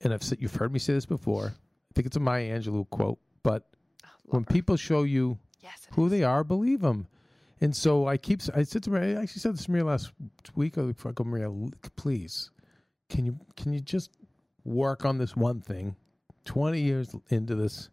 And I've said you've heard me say this before. I think it's a Maya Angelou quote. But Oh, when her. people show you yes, who is. they are, believe them. And so I keep. I said to Maria. I actually said this to Maria last week. or I go, Maria, please, can you can you just work on this one thing? Twenty years into this,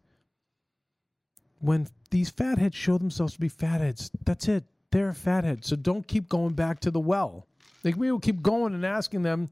when these fatheads show themselves to be fatheads, that's it. They're a fathead. So don't keep going back to the well. Like we will keep going and asking them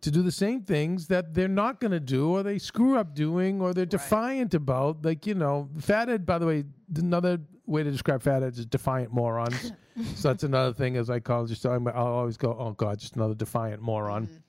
to do the same things that they're not going to do or they screw up doing or they're defiant about. Like, you know, fathead, by the way, another way to describe fatheads is defiant morons. so that's another thing as I call just, I'm, I'll always go, oh God, just another defiant moron. Mhm.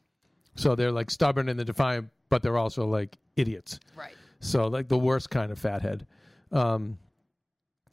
So they're like stubborn and they're defiant, but they're also like idiots. Right. So like the worst kind of fathead. Um,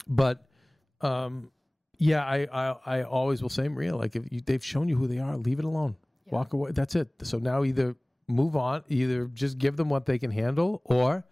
but um, yeah, I, I I always will say Maria, like if you, they've shown you who they are, leave it alone. Yeah. Walk away. That's it. So now either move on, either just give them what they can handle, or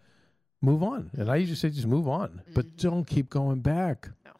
move on. And I usually say just move on, but Mhm. don't keep going back. No.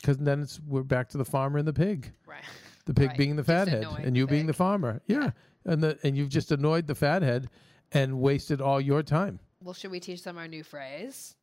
Because then it's we're back to the farmer and the pig. Right. The pig Right. being the fathead, and you being the farmer. Yeah. And the and you've just annoyed the fathead and wasted all your time. Well, should we teach them our new phrase?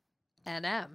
NM.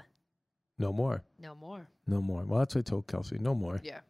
No more. No more. No more. Well, that's what I told Kelsey. No more. Yeah.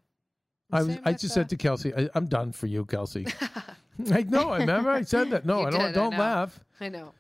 I was. Same I just said to Kelsey, I, "I'm done for you, Kelsey." like, no, I remember I said that. No, You I don't. did, I don't know. laugh I know.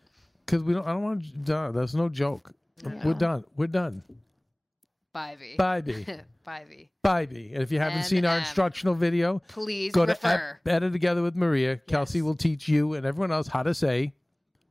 because we don't. I don't want to. That's no joke. Yeah. We're done. We're done. Bye, V. Bye, B. Bye, V. Bye, B. And if you haven't And seen our M. instructional video, Please go to refer. Ep- Better Together with Maria. Kelsey will teach you and everyone else how to say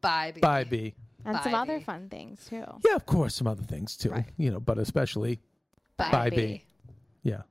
Bye, B. bye, B. And some Bye, other fun things too. Yeah, of course, some other things too. Right. You know, but especially Bye, Bye, B. B. yeah,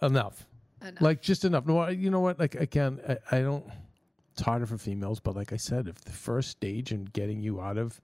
enough. Enough. like just enough. No, you know what? Like again, I, I don't. It's harder for females, but like I said, if the first stage in getting you out of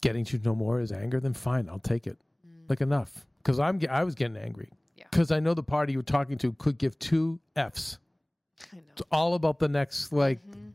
getting to know more is anger, then fine, I'll take it. Mm. Like enough, because I'm I was getting angry Yeah. because I know the party you were talking to could give two f's. I know. It's all about the next like Mhm.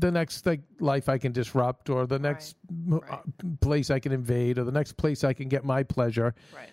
the next like life I can disrupt, or the next m- right. uh, place I can invade, or the next place I can get my pleasure. Right.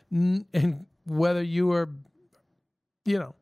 And whether you are, you know,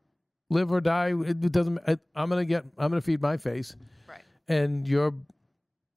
live or die, it, doesn't. I, I'm gonna get. I'm gonna feed my face, Right. and you're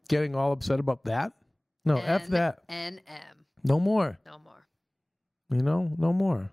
getting all upset about that. No, f that. N M. No more. No more. You know, no more.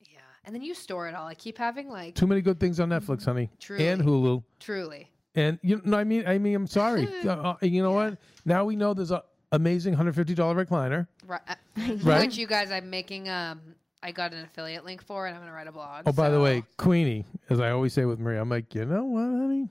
Yeah. And then you store it all. I keep having like Too many good things on Netflix, honey, truly, and Hulu. truly. And you know, I mean, I mean, I'm sorry. uh, uh, you know Yeah. what? Now we know there's a amazing $150 recliner. Right. uh, Right. Which you guys, I'm making. Um, I got an affiliate link for, and I'm gonna write a blog. Oh, by the so- way, Queenie, as I always say with Maria, I'm like, you know what, honey?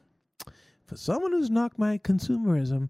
For someone who's knocked my consumerism,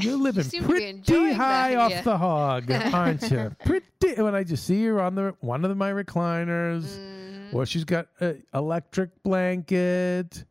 you're living be pretty high that, off yeah. the hog, aren't you? Pretty. When I just see her on the one of my recliners, Mhm. or she's got an electric blanket.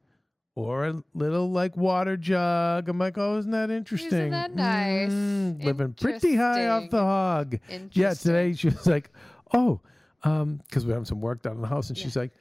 Or a little like water jug. I'm like, oh, isn't that interesting? Isn't that nice? Mm, living pretty high off the hog. Yeah, today she was like, "Oh, um, because we're having some work done in the house," and she's like,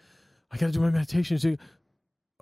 "I got to do my meditation." She,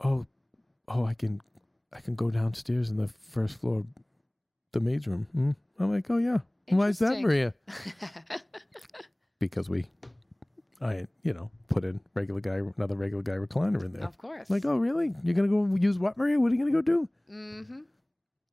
oh, oh, I can, I can go downstairs in the first floor, the maid's room. Mm. I'm like, "Oh yeah, why is that, Maria?" Because we, I, you know, put in regular guy, another regular guy recliner in there. of course. Like, oh really? You're gonna go use what, Maria? What are you gonna go do? Mm-hmm.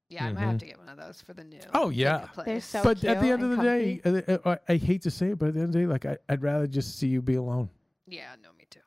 Yeah, I might have to get one of those for the new. Mm-hmm. Oh, yeah. They're so but at the end of the and day, uh, I, I hate to say it, but at the end of the day, like I, I'd rather just see you be alone. Yeah, no, me too.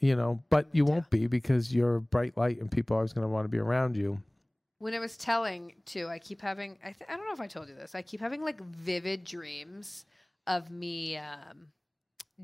you know, but you Yeah. won't be because you're a bright light and people are always going to want to be around you. When I was telling too, I keep having. I, th- I don't know if I told you this. I keep having like vivid dreams of me um,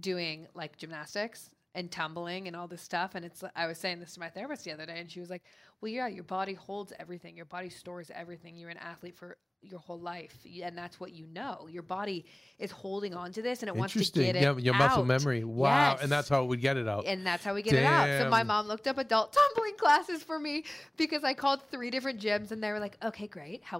doing like gymnastics and tumbling and all this stuff. And it's. I was saying this to my therapist the other day, and she was like, "Well, yeah, your body holds everything. Your body stores everything. You're an athlete for your whole life, and that's what you know. Your body is holding on to this, and it wants to get it yeah, your muscle out. memory. Wow. Yes. And that's how we get it out. And that's how we get it out. So my mom looked up adult tumbling classes for me because I called three different gyms and they were like, okay, great. How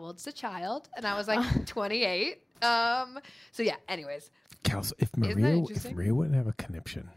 old's the child? And I was like, 28. Um, so yeah, anyways, Kels, if Maria, if? Maria wouldn't have a conniption,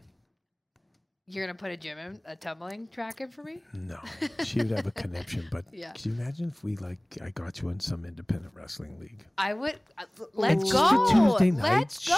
you're going to put a gym in, a tumbling track in for me? no, she would have a conniption. But Yeah. can you imagine if we like, I got you in some independent wrestling league? I would, uh, let's It's go. just for Tuesday night. Let's go.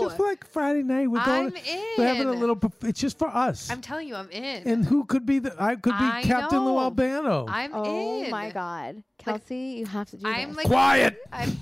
Just for like Friday night, we're going. I'm in. We're having a little. perf- It's just for us. I'm telling you, I'm in. and who could be the? I could be I Captain Lou know. Albano. I'm in. Oh in. my God, Kelsey, you have to do I'm this. like, Quiet. I'm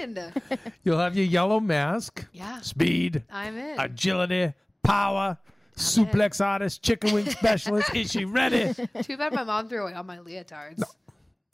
in. You'll have your yellow mask, yeah, speed, I'm in. agility, power, suplex artist, chicken wing specialist. Is she ready? Too bad my mom threw away all my leotards. No.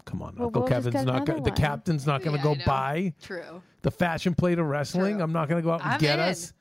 Come on, Well, Uncle we'll just Kevin's get not. Go- another the one. captain's not going to Yeah, I go know. buy True. the fashion plate of wrestling. True. I'm not going to go out and I'm get in. us.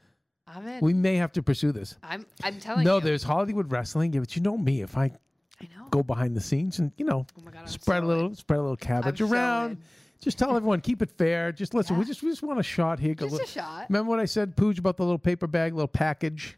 I'm in. We may have to pursue this. I'm I'm telling you. No, you. there's Hollywood wrestling. Yeah, but you know me. If I I know. go behind the scenes and you know Oh my god. I'm spread so a little, in. spread a little cabbage I'm so around. in. Just tell everyone, keep it fair. Just listen. We just we just want a shot here. Just Li- a shot. Remember what I said, Pooch, about the little paper bag, little package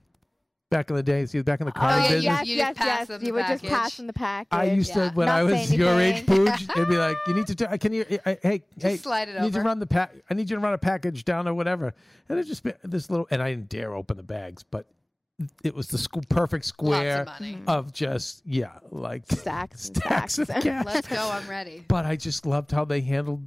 back in the day? See, back in the car Oh, yeah, business. yeah. yes, You yes, just pass yes. You the would just pass them the package. I used Yeah. to when Not I was your age, anything. Pooch. It'd be like, you need to. T- can you? I, hey, hey, slide it I need you to run the pack. I need you to run a package down or whatever. And it just be this little. And I didn't dare open the bags, but it was the squ- perfect square of mm-hmm. of just yeah, like Stacks and stacks stacks. of cash. Let's go. I'm ready. But I just loved how they handled.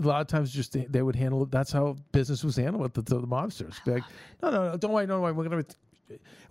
A lot of times, just they, they would handle it. That's how business was handled with the, the, mobsters. Be like, no, no, no, don't worry, don't worry. We're gonna.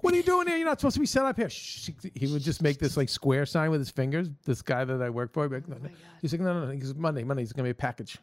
What are you doing here? You're not supposed to be set up here. Shh. He would just make this like square sign with his fingers. This guy that I work for, he'd be like, no, oh no. he's like, no, no, no. He's Monday, Monday. It's gonna be a package.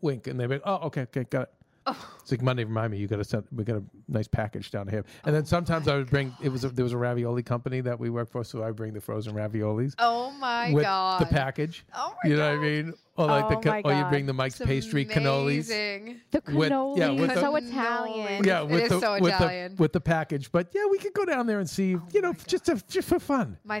Wink, and they're like, oh, okay, okay, got it. Oh. It's like Monday. Remind me, you got to send. We got a nice package down here. And then oh. sometimes I would bring. It was a, there was a ravioli company that we worked for, so I bring the frozen raviolis Oh my god. the package. Oh my You know god. what I mean? Or like Oh the ca- my or you bring the Mike's It's pastry cannolis. amazing. The With- cannoli. yeah, with the- so Italian. Yeah, with is the so with Italian. the with the package. But yeah, we could go down there and see. Oh you know, just to, just for fun. My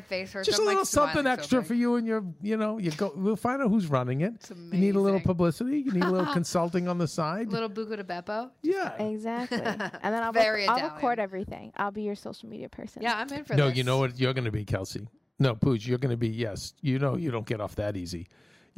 face hurts. Just a I'm, little like, something smiling so extra for you and your. You know, you go. We'll find out who's running it. It's You need a little publicity. You need a little consulting on the side. Little Buca di Beppo. yeah. Exactly. and then I'll, Very rec- I'll Italian. record everything. I'll be your social media person. Yeah, I'm in for this. No, this. you know what you're going to be, Kelsey. No, Pooch, you're going to be. Yes, you know you don't get off that easy.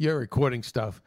You're recording stuff,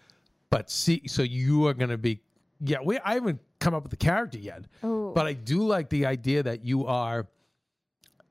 but see, so you are going to be. Yeah, we. I haven't come up with the character yet, Ooh. but I do like the idea that you are.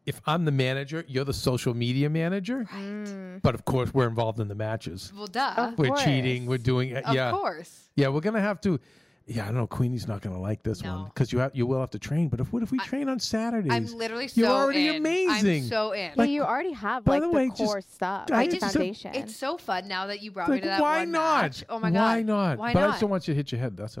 If I'm the manager, you're the social media manager. Mm. But of course, we're involved in the matches. Well, duh. Of We're course. cheating. We're doing. Of yeah, Of course. yeah. We're gonna have to. Yeah, I don't know. Queenie's not gonna like this one because you have you will have to train. But if what if we train on Saturdays? I'm literally so You're already in. amazing. I'm so in. But you already have by like the the, way, just- core stuff, I like just- foundation. It's so fun now that you brought Like, me to that why one not? match. Oh my god. Why not? Why but not? I still want you to hit your head. That's the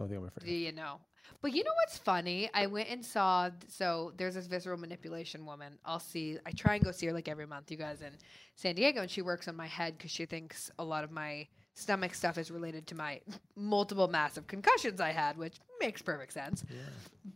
only thing I'm afraid. Do of. you know? But you know what's funny? I went and saw. So there's this visceral manipulation woman. I'll see. I try and go see her like every month. You guys in San Diego, and she works on my head because she thinks a lot of my stomach stuff is related to my multiple massive concussions I had, which makes perfect sense.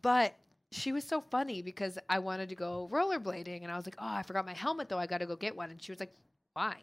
But she was so funny because I wanted to go rollerblading and I was like, oh, I forgot my helmet though. I got to go get one. And she was like, why?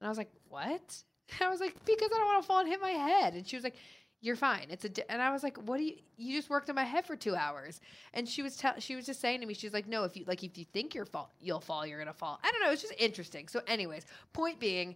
And I was like, what? I was like, because I don't want to fall and hit my head. And she was like, you're fine. It's a, di-. and I was like, what do you, you just worked on my head for two hours. And she was, tell, she was just saying to me, she's like, no, if you, like, if you think you're fall, you'll fall, you're going to fall. I don't know. It's just interesting. So anyways, point being,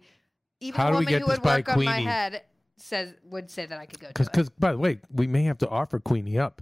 even How a do we woman get who this would by work on my head says, would say that I could go Because, do it. by the way, we may have to offer Queenie up.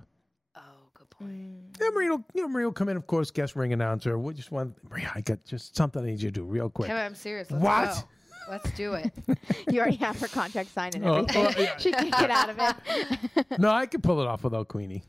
Oh, good point. Mm. Yeah, Marie will, you know, Marie will come in, of course, guest ring announcer. We just want, Maria, I got just something I need you to do real quick. Kevin, I'm serious. Let's What? go. Let's do it. You already have her contract signed and Oh, everything. oh, yeah. she can get out of it. No, I can pull it off without Queenie.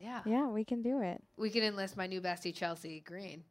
Yeah. yeah, we can do it. We can enlist my new bestie, Chelsea Green.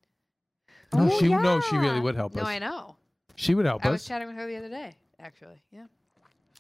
No, Oh, she no, she really would help No, us. No, I know. She would help us. I was chatting with her the other day, actually. Yeah.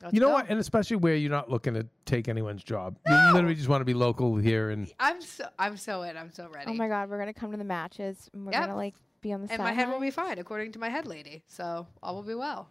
Let's You know go. what? And especially where you're not looking to take anyone's job. You literally just want to be local here and I'm so I'm so in. I'm so ready. Oh my god, we're gonna come to the matches and we're Yep. gonna like be on the and my head will be fine, according to my head lady. So all will be well.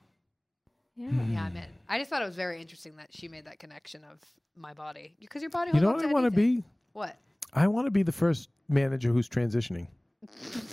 Yeah. Hmm. Yeah, I'm in. I just thought it was very interesting that she made that connection of my body because your body. you holds know up what I want to anything. be? What? I want to be the first manager who's transitioning.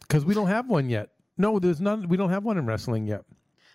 Because we don't have one yet. No, there's none. We don't have one in wrestling yet.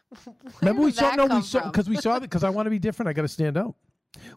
Remember we saw no we saw because we saw that because I want to be different. I got to stand out.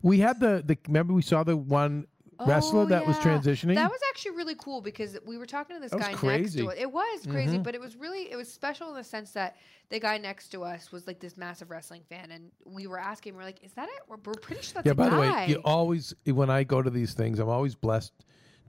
We had the the remember we saw the one wrestler Oh, that was transitioning. That was actually really cool because we were talking to this That guy next to us. It was crazy, Mhm. but it was really it was special in the sense that the guy next to us was like this massive wrestling fan, and we were asking, we're like, "Is that it?" We're, we're pretty sure that's yeah. By the way, you always when I go to these things, I'm always blessed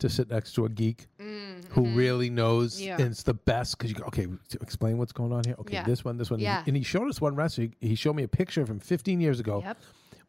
to sit next to a geek Mm, who mhm. really knows Yeah. and it's the best because you go okay explain what's going on here okay Yeah. this one this one Yeah. and he showed us one wrestler he, he showed me a picture of him 15 years ago Yep.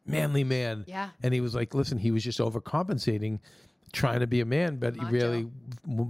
manly man Yeah. and he was like listen he was just overcompensating trying to be a man but Macho. he really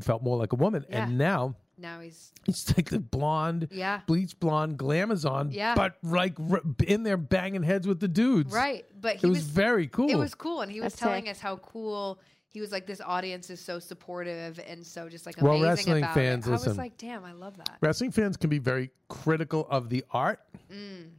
felt more like a woman Yeah. and now Now he's it's like the blonde yeah. bleach blonde glamazon Yeah. but like r- in there banging heads with the dudes Right, but it he was, was very cool It was cool, and he was That's telling sick. us how cool he was. Like this audience is so supportive and so just like amazing Well, wrestling about fans, it. I was like, damn, I love that. wrestling fans can be very critical of the art Mm,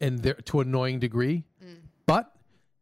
and they're to an annoying degree mm. but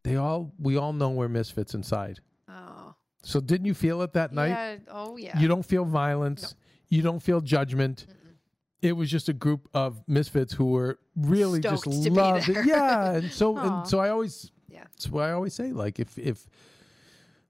they all we all know we're misfits inside Oh, so didn't you feel it that night yeah. Oh, yeah. you don't feel violence you don't feel judgment Mm-mm. it was just a group of misfits who were really Stoked just loved it yeah and so Aw. and so i always Yeah. that's why i always say like if if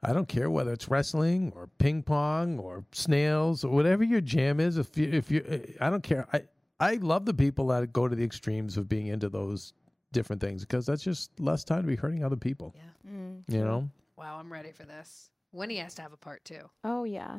i don't care whether it's wrestling or ping pong or snails or whatever your jam is if you if you i don't care i i love the people that go to the extremes of being into those different things because that's just less time to be hurting other people Yeah. Mm, you know Wow, I'm ready for this. Winnie has to have a part two. Oh yeah.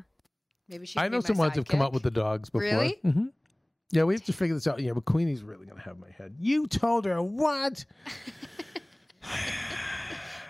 Maybe she. I know be my some ones have come up with the dogs before. Really? hmm Yeah, we have to figure this out. Yeah, but Queenie's really gonna have my head. You told her what?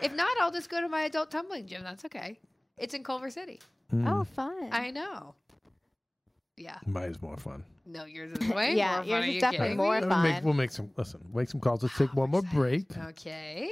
If not, I'll just go to my adult tumbling gym. That's okay. It's in Culver City. Mm, Oh fun. I know. Yeah. mine is more fun. No, yours is way Yeah, more fun. yours Are is you definitely kidding more me? We'll make, fun. we'll make some. Listen, make some calls. Let's take one more break. Okay.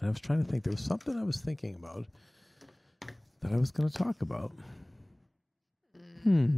And I was trying to think. There was something I was thinking about that I was going to talk about. Hmm.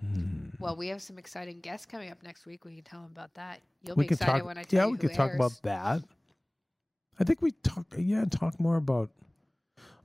Hmm. Well, we have some exciting guests coming up next week. We can tell them about that. You'll we be excited talk. when I tell yeah, you we who could talk airs. about that. I think we talk. Yeah, talk more about.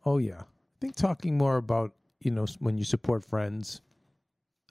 Oh yeah, I think talking more about you know when you support friends,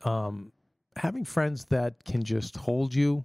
um, having friends that can just hold you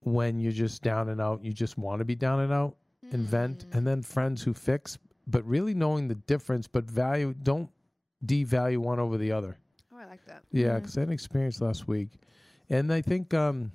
when you're just down and out. You just want to be down and out and vent, Mm. and then friends who fix, but really knowing the difference, but value. Don't devalue one over the other. Oh, I like that. Yeah, because I had an experience last week, and I think um,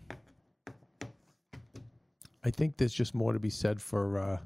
I think there's just more to be said for uh,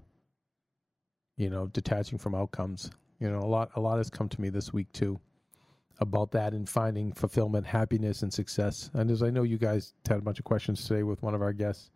you know detaching from outcomes. You know, a lot a lot has come to me this week too about that and finding fulfillment, happiness, and success. And as I know, you guys had a bunch of questions today with one of our guests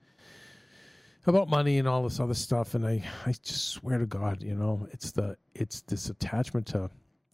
about money and all this other stuff, and I I just swear to God, you know, it's the it's this attachment to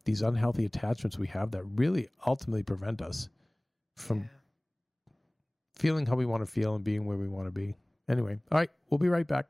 these unhealthy attachments we have that really ultimately prevent us from Yeah. feeling how we want to feel and being where we want to be. Anyway, all right, we'll be right back.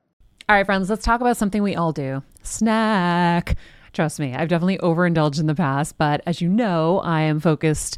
All right, friends, let's talk about something we all do snack. Trust me, I've definitely overindulged in the past, but as you know, I am focused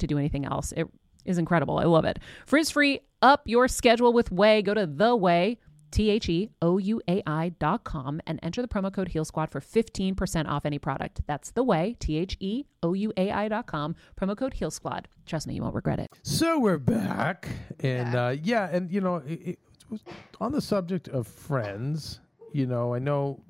to do anything else. It is incredible. I love it. Frizz free, up your schedule with OUAI. Go to the OUAI. T H E O U A I dot com and enter the promo code Heal Squad for 15% off any product. That's the OUAI, T H E O U A I dot com, promo code Heal Squad. Trust me, you won't regret it. So we're back, and uh, yeah, and you know, it, it was on the subject of friends. You know, I know.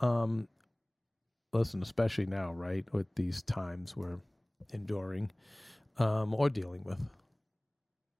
Um, listen, especially now, right, with these times we're enduring um, or dealing with.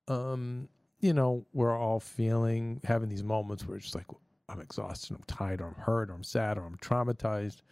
Um, you know, we're all feeling having these moments where it's just like I'm exhausted, I'm tired, or I'm hurt, or I'm sad, or I'm traumatized.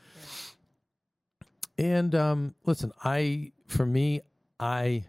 And um, listen, I for me, I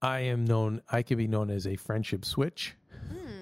I am known. I could be known as a friendship switch.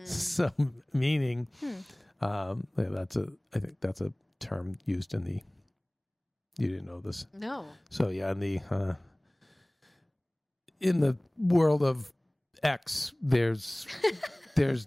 So meaning, um, yeah, that's a. I think that's a term used in the. You didn't know this. No. So yeah, in the uh, in the world of X, there's there's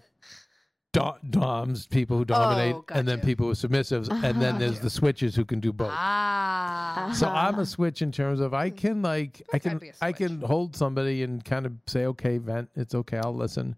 do- doms, people who dominate, and then gotcha. people who are submissives, and then there's the switches who can do both. Ah. So I'm a switch in terms of I can like I can I can hold somebody and kind of say okay vent it's okay I'll listen,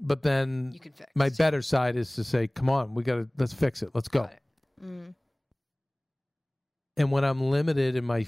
but then You can fix. my better side is to say come on we gotta let's fix it let's go. Got it. Mm. And when I'm limited in my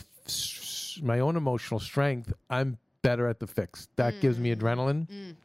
my own emotional strength, I'm better at the fix. That gives me Mm. adrenaline. Mm.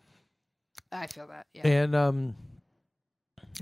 I feel that. Yeah. And um,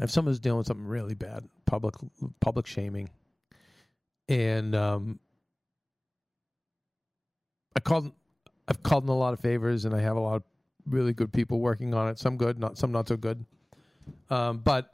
if someone's dealing with something really bad, public public shaming, and um, I called, I've called in a lot of favors, and I have a lot of really good people working on it. Some good, not some not so good. Um, but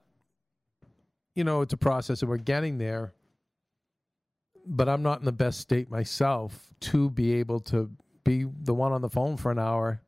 you know, it's a process, and we're getting there. But I'm not in the best state myself to be able to be the one on the phone for an hour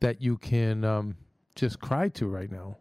that you can um, just cry to right now.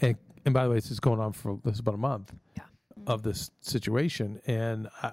And and by the way, this is going on for this is about a month Yeah. of this situation, and I,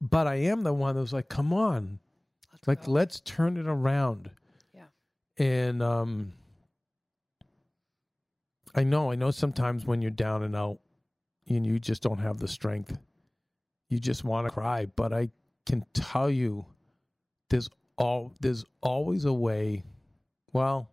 but I am the one that was like, come on, Let's like go. let's turn it around. Yeah. And um, I know, I know. Sometimes when you're down and out, and you just don't have the strength, you just want to cry. But I can tell you, there's all there's always a way. Well,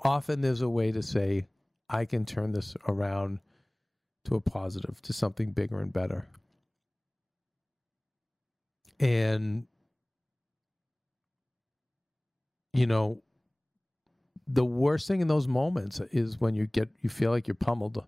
often there's a way to say, I can turn this around to a positive, to something bigger and better. And you know, the worst thing in those moments is when you get you feel like you're pummeled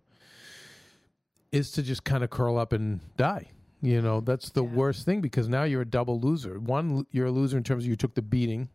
is to just kind of curl up and die. You know, that's the Yeah. worst thing because now you're a double loser. One, you're a loser in terms of you took the beating,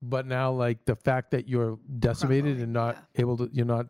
but now like the fact that you're decimated and not yeah. able to, you're not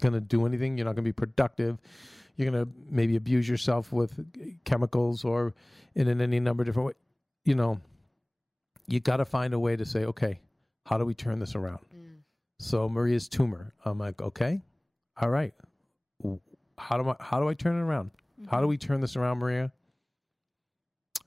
going to do anything. You're not going to be productive. You're going to maybe abuse yourself with chemicals or in, in any number of different ways. You know, you got to find a way to say, okay, how do we turn this around? Mm. So Maria's tumor. I'm like, okay, all right. How do I how do I turn it around? How do we turn this around, Maria?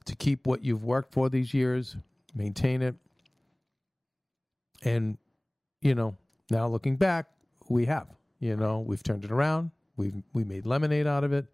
To keep what you've worked for these years, maintain it. And, you know, now looking back, we have. You know, we've turned it around. We've we made lemonade out of it.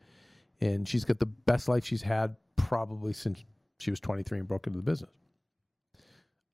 And she's got the best life she's had probably since she was 23 and broke into the business.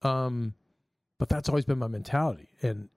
Um, but that's always been my mentality. And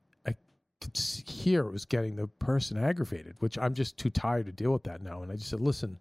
could s- hear it was getting the person aggravated, which I'm just too tired to deal with that now. And I just said, listen,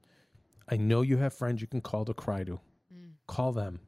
I know you have friends you can call to cry to. Mm. Call them.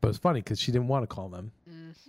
But it's funny because she didn't want to call them.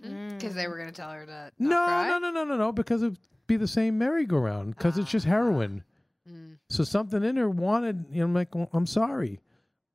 Because they were going to tell her to not No, cry. no, no, no, no, no, because it'd be the same merry-go-round because it's just Ah. heroin. Mm. So something in her wanted, you know, I'm like, well, I'm sorry.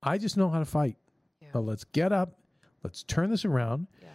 I just know how to fight. Yeah. Now let's get up. Let's turn this around. Yeah.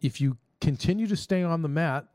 If you continue to stay on the mat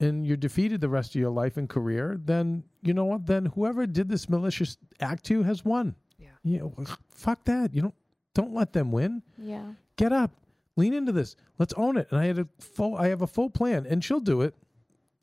and you're defeated the rest of your life and career, then you know what? Then whoever did this malicious act to you has won. Yeah. You know, fuck that. You don't don't let them win. Yeah. Get up. Lean into this. Let's own it. And I had a full I have a full plan and she'll do it.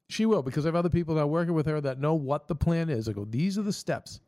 She will because I have other people that are working with her that know what the plan is. I go, these are the steps.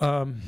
Um,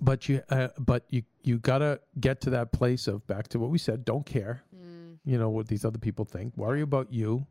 but you, uh, but you, you gotta get to that place of back to what we said. Don't care, Mm. You know what these other people think. Worry about you,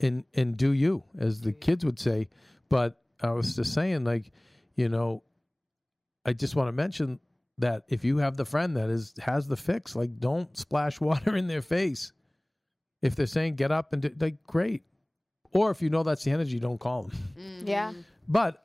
and and do you, as the kids would say. But I was just saying, like, you know, I just want to mention that if you have the friend that is has the fix, like, don't splash water in their face. If they're saying get up and do, like, great. Or if you know that's the energy, don't call them. Yeah. Mhm. But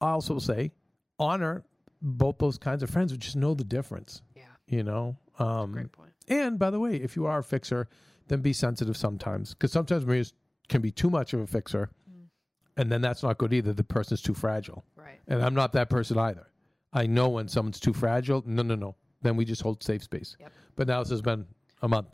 I also say honor both those kinds of friends who just know the difference. Yeah. You know, um, Great point. And by the way, if you are a fixer, then be sensitive sometimes because sometimes Maria can be too much of a fixer, Mm. and then that's not good either. The person's too fragile, Right. and I'm not that person either. I know when someone's too fragile. No, no, no. Then we just hold safe space. Yep. But now this has been a month.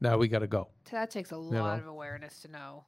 Now we got to go. That takes a lot know. of awareness to know.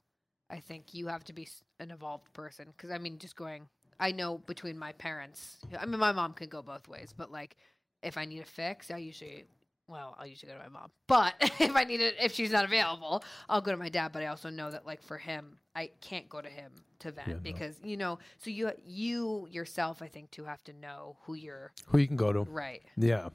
I think you have to be an evolved person because I mean, just going. I know between my parents. I mean, my mom can go both ways, but like, if I need a fix, I usually, well, I'll usually go to my mom. But if I need it, if she's not available, I'll go to my dad. But I also know that like for him, I can't go to him to vent Yeah, no. because you know. So you you yourself, I think, too, have to know who you're. Who you can go to? Right. Yeah.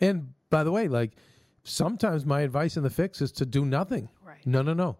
And by the way, like sometimes my advice in the fix is to do nothing. Right. No, no, no.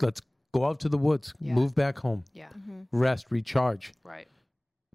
Let's go out to the woods, Yeah. move back home, Yeah. Mm-hmm. rest, recharge. Right.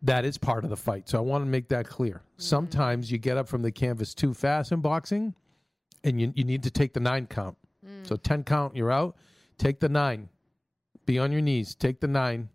That is part of the fight. So I want to make that clear. Sometimes you get up from the canvas too fast in boxing and you, you need to take the nine count. Mm. So 10 count, you're out. Take the nine. Be on your knees. Take the nine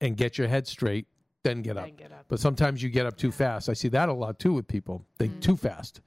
and get your head straight. Then get up. Then get up. But sometimes you get up too fast. I see that a lot too with people. They Mm. too fast.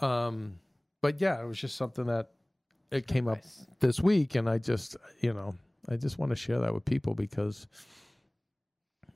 Um, but yeah, it was just something that it came up this week, and I just you know I just want to share that with people because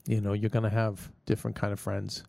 you know you're gonna have different kind of friends,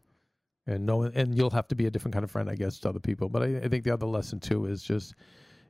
and no, and you'll have to be a different kind of friend, I guess, to other people. But I, I think the other lesson too is just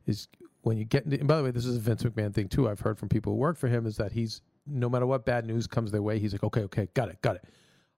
is when you get into. And by the way, this is a Vince McMahon thing too. I've heard from people who work for him is that he's no matter what bad news comes their way, he's like, okay, okay, got it, got it.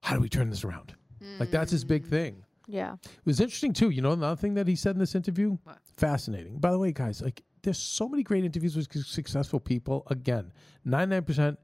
How do we turn this around? Like that's his big mm. thing. Yeah. It was interesting too. You know, another thing that he said in this interview, What? fascinating. By the way, guys, like there's so many great interviews with successful people. Again, ninety nine percent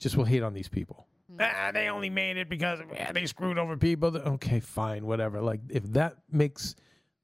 just will hate on these people. Ah, they only made it because ah, they screwed over people. Okay, fine, whatever. Like if that makes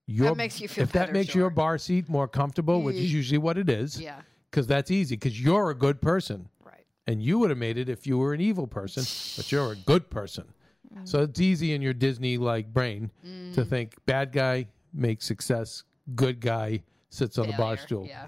your makes you feel if that better, makes your bar seat more comfortable, which is usually what it is, Yeah. because that's easy. Because you're a good person, Right. and you would have made it if you were an evil person, but you're a good person. So it's easy in your Disney like brain Mm. to think bad guy makes success, good guy sits on the bar stool. Yeah.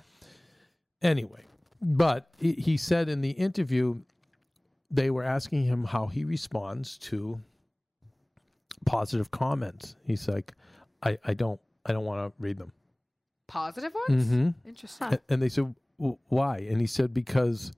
Anyway, but he, he said in the interview, they were asking him how he responds to positive comments. He's like, I, I don't I don't want to read them. Positive ones? hmm Interesting. A- And they said, "W- why? And he said, because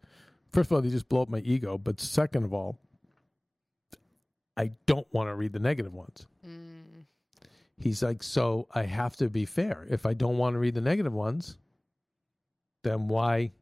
first of all, they just blow up my ego. But second of all, I don't want to read the negative ones. Mm. He's like, so I have to be fair. If I don't want to read the negative ones, then why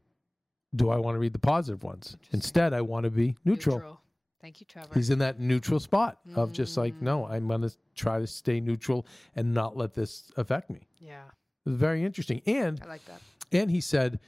do I want to read the positive ones? Instead, I want to be neutral. Thank you, Trevor. He's in that neutral spot of just like, Mm. no, I'm going to try to stay neutral and not let this affect me. yeah. It was very interesting. And I like that. and he said,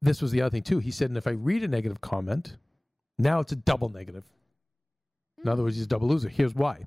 this was the other thing too. He said, and if I read a negative comment, Now it's a double negative. In other words, he's a double loser. Here's why.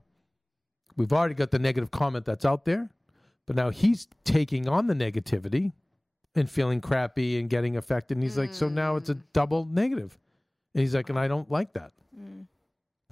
We've already got the negative comment that's out there, but now he's taking on the negativity and feeling crappy and getting affected. And he's like, so now it's a double negative. And he's like, and I don't like that. Mm.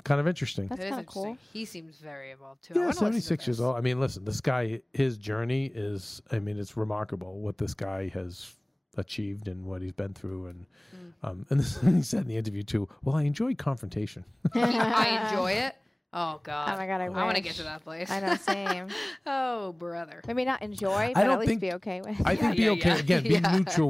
Kind of interesting. That's That is kinda interesting. cool. He seems very involved too. I Yeah, wanna listen to 76 years this. old. I mean, listen, this guy, his journey is, I mean, it's remarkable what this guy has achieved and what he's been through. And Mm. um, and this, he said in the interview too, well, I enjoy confrontation. I enjoy it. Oh God. Oh my God, I want to get to that place. I know, same. oh brother. Maybe not enjoy, but don't at least think- be okay with. It. I think be yeah, okay. yeah. Again, be Yeah. neutral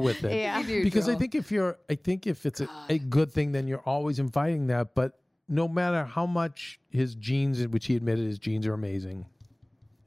with it. yeah. Because I think if you're, I think if it's a, a good thing, then you're always inviting that. But no matter how much his genes, which he admitted his genes are amazing,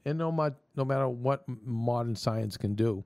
and no much, no matter what modern science can do,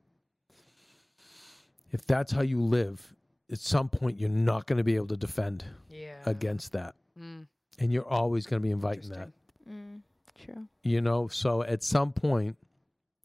if that's how you live, at some point you're not going to be able to defend yeah. against that, Mm, and you're always going to be inviting that. Mm, true. You know, so at some point,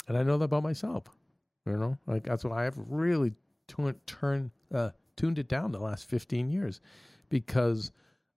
and I know that about myself. You know, like that's why I've really turned turn uh, tuned it down the last fifteen years, because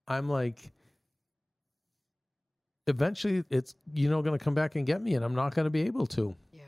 I'm like, eventually it's you know going to come back and get me, and I'm not going to be able to Yeah.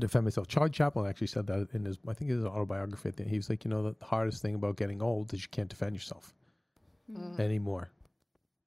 defend myself. Charlie Chaplin actually said that in his, I think his autobiography. At the. He was like, you know, the hardest thing about getting old is you can't defend yourself Mm. anymore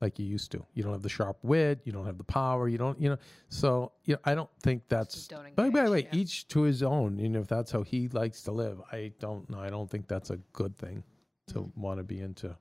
like you used to. You don't have the sharp wit, you don't have the power, you don't, you know. So, you know, I don't think that's don't By the way, yeah. each to his own. You know, if that's how he likes to live, I don't know. I don't think that's a good thing to Mm. want to be into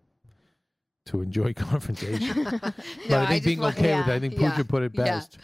to enjoy confrontation. No, but I think just being want- okay with it, I yeah, think yeah, Pooja put it yeah. best.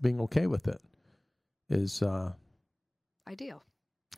Being okay with it is uh Ideal.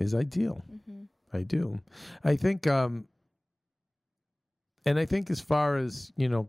is ideal. hmm I do. I think, um, and I think as far as you know,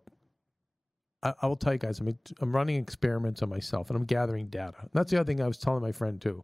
I, I will tell you guys, I'm I'm running experiments on myself, and I'm gathering data. And that's the other thing I was telling my friend too,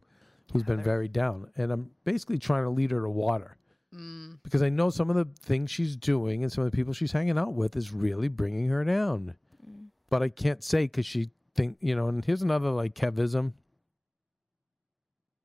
who's been very down, and I'm basically trying to lead her to water Mm, because I know some of the things she's doing and some of the people she's hanging out with is really bringing her down. Mm. But I can't say because she think you know. And here's another like Kevism,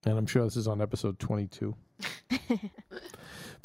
and I'm sure this is on episode 22.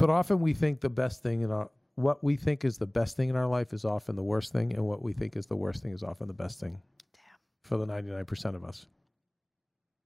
But often we think the best thing in our what we think is the best thing in our life is often the worst thing, and what we think is the worst thing is often the best thing. Damn. For the ninety nine percent of us,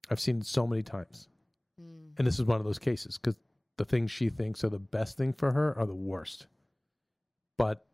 I've seen it so many times, mm. and this is one of those cases because the things she thinks are the best thing for her are the worst. But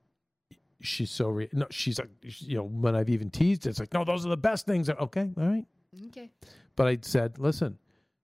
she's so re- no, she's like you know when I've even teased, it, it's like no, those are the best things. Okay, all right. Okay. But I said, listen,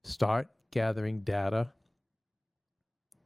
start gathering data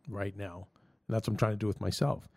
right now. And that's what I'm trying to do with myself.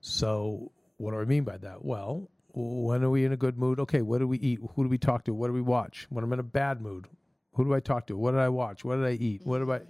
So, what do I mean by that? Well, when are we in a good mood? Okay, what do we eat? Who do we talk to? What do we watch? When I'm in a bad mood, who do I talk to? What did I watch? What did I eat? What do I. Mm.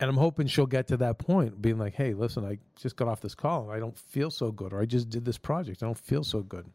And I'm hoping she'll get to that point, being like, hey, listen, I just got off this call and I don't feel so good, or I just did this project. I don't feel so good.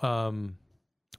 Um,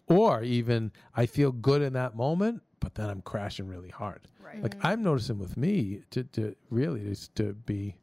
or even I feel good in that moment, but then I'm crashing really hard. Right. Like I'm noticing with me to, to really is to be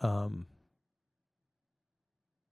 um,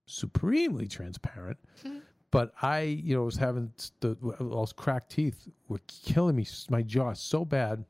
supremely transparent. Mhm. But I, you know, was having s- the those cracked teeth were killing me, my jaw so bad.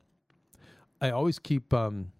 I always keep um,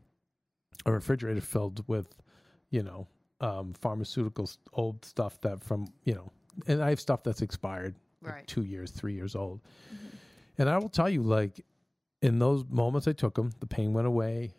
a refrigerator filled with, you know, um, pharmaceuticals, old stuff that from, you know, and I have stuff that's expired, like two years, three years old. And I will tell you, like, in those moments I took them, the pain went away.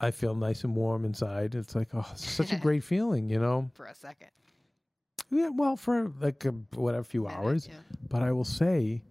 I feel nice and warm inside. It's like, oh, it's such a great feeling, you know? For a second. Yeah, well, for like a, whatever few Minute, hours. yeah. But I will say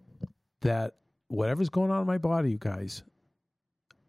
that whatever's going on in my body, you guys,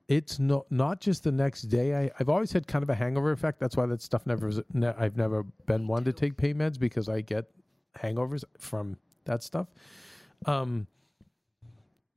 it's no, not just the next day. I, I've always had kind of a hangover effect. That's why that stuff never, ne- I've never been Me one to take pain meds because I get hangovers from that stuff. Um,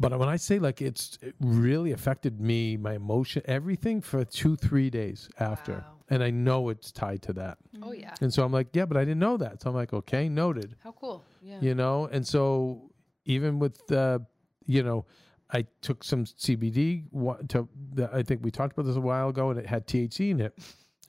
but when I say like it's it really affected me, my emotion, everything for two, three days after. Wow. And I know it's tied to that. Oh yeah. And so I'm like, yeah, but I didn't know that. So I'm like, okay, noted How cool. Yeah. you know and so even with uh you know i took some cbd wa- to the, i think we talked about this a while ago and it had thc in it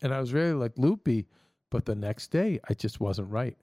and i was really like loopy but the next day i just wasn't right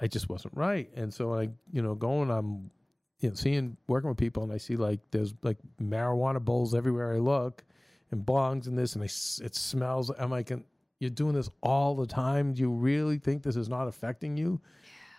i just wasn't right and so i you know going i'm you know seeing working with people and i see like there's like marijuana bowls everywhere i look and bongs and this and I s it smells i'm like and you're doing this all the time. Do you really think this is not affecting you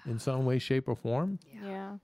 in some way, shape, or form? Yeah.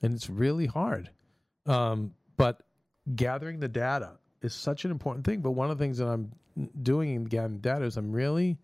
and it's really hard. Um, but gathering the data is such an important thing. But one of the things that I'm doing in gathering data is I'm really,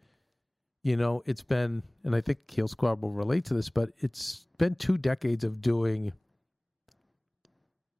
you know, it's been, and I think Heal Squad will relate to this, but it's been two decades of doing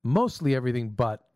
mostly everything but,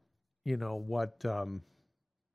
you know, what, um,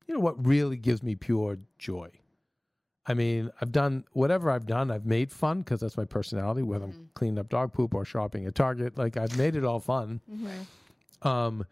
you know, what really gives me pure joy. I mean, I've done whatever I've done. I've made fun because that's my personality. Whether I'm Mhm. cleaning up dog poop or shopping at Target, like I've made it all fun. Mm-hmm. Um,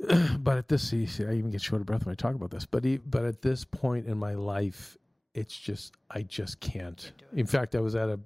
but at this, see, see, I even get short of breath when I talk about this. But e- but at this point in my life, it's just I just can't. Can't do it. In fact, I was at a.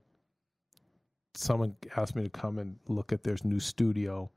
Someone asked me to come and look at their new studio,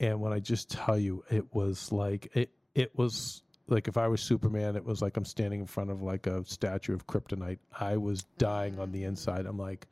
and when I just tell you, it was like it. It was like if I was Superman, it was like I'm standing in front of like a statue of kryptonite. I was dying on the inside. I'm like,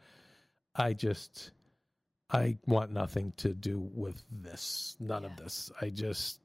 I just. I want nothing to do with this. None of this. I just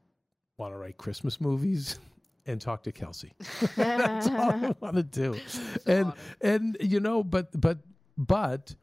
want to write Christmas movies and talk to Kelsey. That's all I want to do. And and you know, but but but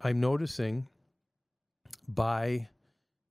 I'm noticing by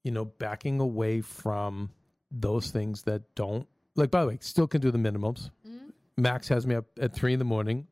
you know backing away from those things that don't like. By the way, still can do the minimums. Mhm. Max has me up at three in the morning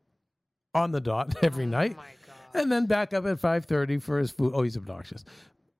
on the dot every Oh night my God. and then back up at five thirty for his food. Oh, he's obnoxious,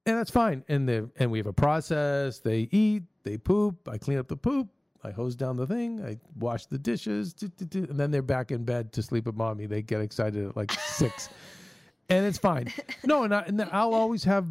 and that's fine. And they and we have a process. They eat, they poop. I clean up the poop. I hose down the thing. I wash the dishes, do, do, do, and then they're back in bed to sleep with mommy. They get excited at like six, and it's fine. No, and, I, and I'll always have.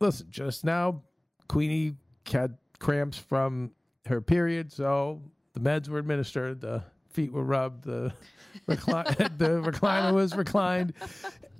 Listen, just now, Queenie had cramps from her period, so the meds were administered. The feet were rubbed. The recline, the recliner was reclined.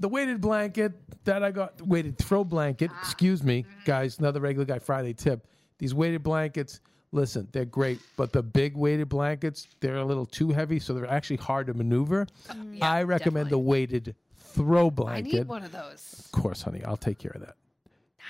The weighted blanket that I got, weighted throw blanket, ah. excuse me, mm-hmm. guys, another regular guy Friday tip. These weighted blankets, listen, they're great, but the big weighted blankets, they're a little too heavy, so they're actually hard to maneuver. Mm, yeah, I recommend the weighted throw blanket. I need one of those. Of course, honey, I'll take care of that.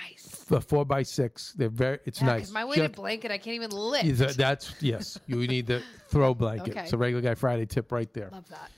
Nice. The four by six, they're very, it's Yeah, nice. my weighted Just- blanket, I can't even lift. is that- that's, yes, you need the throw blanket. Okay. It's a regular guy Friday tip right there. Love that.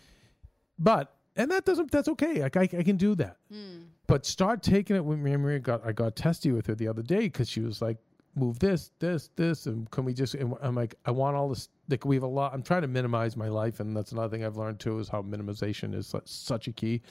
But and that doesn't that's okay. Like I, I can do that. Mm. But start taking it when Mary Maria got I got testy with her the other day because she was like, move this, this, this, and can we just? And I'm like, I want all this. Like we have a lot. I'm trying to minimize my life, and that's another thing I've learned too is how minimization is such a key.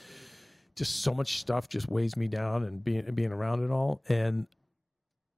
Just so much stuff just weighs me down, and being and being around it all, and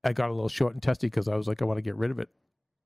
I got a little short and testy because I was like, I want to get rid of it.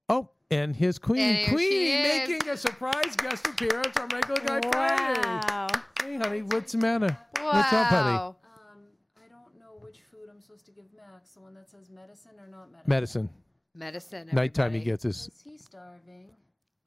Oh, and his Queen. And here Queen making a surprise guest appearance on Regular Guy Friday. Hey, honey, what's the matter? What's up, honey? Um, I don't know which food I'm supposed to give Max. The one that says medicine or not medicine. Medicine. Medicine. Nighttime he gets his Is he starving?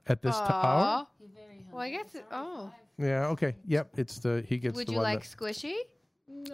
At this t- hour. Very. Well, I guess it- oh. Yeah. Okay. Yep. It's the he gets Would the you one. like that, squishy?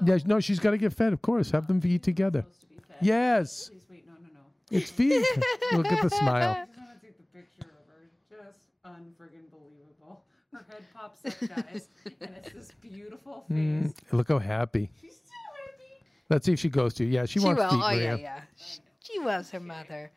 yeah. No, she's got to get fed. Of course. Have them feed together. To be fed. Yes. Please wait. No, no, no. It's feed. Look at the smile. I just want to take the picture of her. Just unfriggin' believable. Her head pops up, guys, and it's this beautiful face. Mm, look how happy. She's still happy. Let's see if she goes to. Yeah, she, She wants will. to eat Oh yeah, Maria. yeah. Sh- She loves her mother.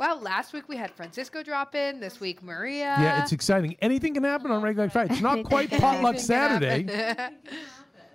Wow, last week we had Francisco drop in. This week Maria. Yeah, it's exciting. Anything can happen on regular Friday. It's not quite potluck Saturday.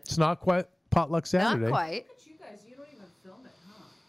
It's not quite potluck Saturday. Not quite. Look at you guys. You don't even film it,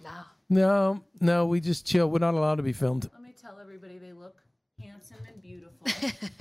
huh? No. No, no, we just chill. We're not allowed to be filmed. Let me tell everybody they look handsome and beautiful.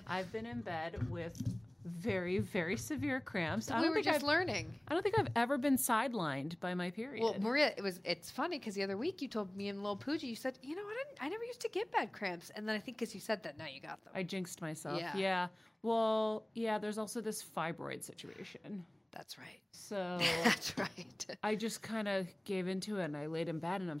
I've been in bed with very, very severe cramps. I we don't were think just I've, learning. I don't think I've ever been sidelined by my period. Well, Maria, it was. It's funny because the other week you told me and Lil Pooja, you said, you know, I didn't. I never used to get bad cramps, and then I think because you said that, now you got them. I jinxed myself. Yeah. Yeah. Well, yeah, there's also this fibroid situation. That's right. So That's right. I just kind of gave into it and I laid in bed and I'm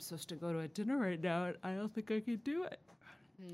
supposed to go to a dinner right now and I don't think I can do it.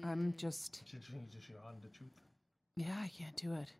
I'm hmm. just, You're on the truth. yeah, I can't do it.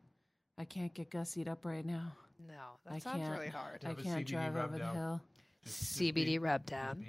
I can't get gussied up right now. No, I that sounds can't. really hard. I can't drive rub over the down. hill. CBD rub down.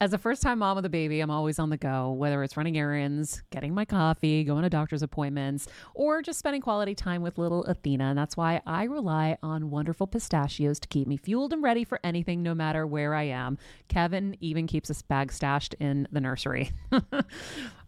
As a first time mom with a baby, I'm always on the go, whether it's running errands, getting my coffee, going to doctor's appointments, or just spending quality time with little Athena. And that's why I rely on wonderful pistachios to keep me fueled and ready for anything, no matter where I am. Kevin even keeps a bag stashed in the nursery.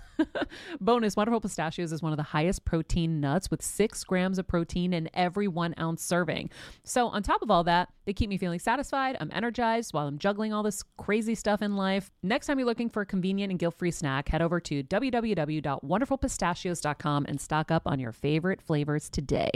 Bonus Wonderful Pistachios is one of the highest protein nuts with six grams of protein in every one ounce serving. So, on top of all that, they keep me feeling satisfied. I'm energized while I'm juggling all this crazy stuff in life. Next time you're looking for a convenient and guilt free snack, head over to www.wonderfulpistachios.com and stock up on your favorite flavors today,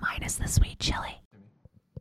minus the sweet chili.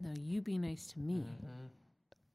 No, you be nice to me. Mm-hmm.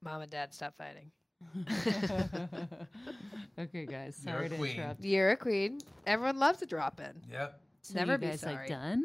Mom and Dad, stop fighting. okay, guys. You're Sorry a to queen. interrupt. You're a queen. Everyone loves a drop in. Yep. So Never you be guys sorry. like done?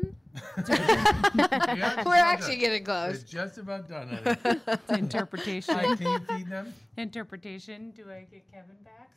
We're actually getting close. It's just about done. honey. Interpretation. Hi, can you feed them? Interpretation. Do I get Kevin back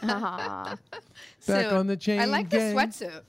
soon? Aw. Back Soon. on the chain. I like gang. this sweatsuit.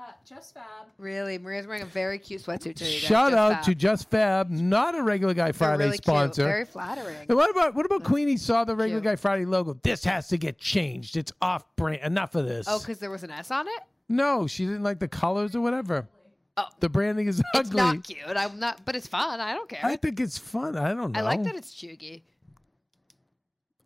Uh, just fab. Really, Maria's wearing a very cute sweatsuit today. Shout Just out fab. to Just Fab, not a regular Guy Friday really sponsor. Cute. Very flattering. And what about what about Queenie saw the regular Cute. Guy Friday logo? This has to get changed. It's off brand. Enough of this. Oh, because there was an S on it. no, she didn't like the colors or whatever. Oh. The branding is It's ugly. not cute. I'm not, but it's fun. I don't care. I I, think it's fun. I don't know. I like that it's chuggy.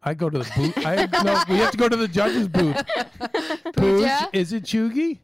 I go to the booth. I no, we have to go to the judge's booth. Pooch, Pooja? is it chuggy?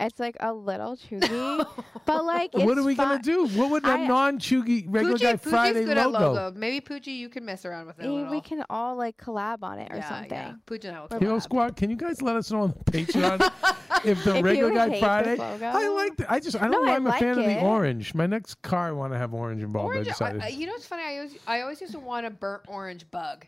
It's like a little chuggy, but like it's what are we gonna do? What would a I- non-chuggy regular Poochie, guy Poochie's Friday good logo? at logo. Maybe Poochie, you can mess around with it Maybe eh, little. we can all like collab on it or yeah, something. Yeah. Poochie and I will Or Hero. Squad, can you guys let us know on the Patreon if the If regular guy Friday? I like. The, I just. I don't know. I'm a like fan of the orange. My next car, I want to have orange involved. Orange, I, decided. I- you know what's funny? I always, I always used to want a burnt orange bug.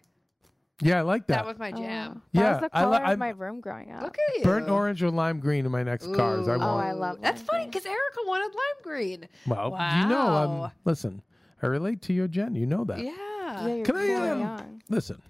Yeah, I like That, that. was my Oh, jam. that Yeah, was the I color li- of I'm- my room growing up. Look at you. Burnt orange or lime green in my next cars. I Ooh. want. Oh, I love That's lime funny green. because Erica wanted lime green. Well, you know, Wow. I'm. Listen, I relate to your Jen. You know that. Yeah. Yeah, you're Can I, very um, young. Listen,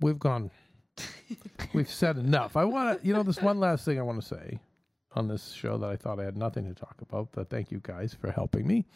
we've gone. we've said enough. I want to. You know, this one last thing I want to say on this show that I thought I had nothing to talk about, but thank you guys for helping me.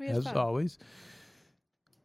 It's as fun. always.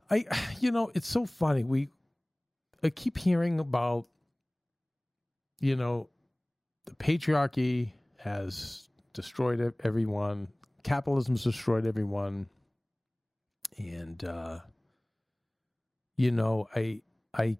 I, you know, it's so funny. We, I keep hearing about, you know, the patriarchy has destroyed everyone. Capitalism's destroyed everyone, and uh, you know, I, I,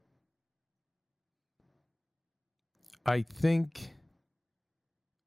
I think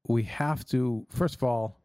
we have to. First of all,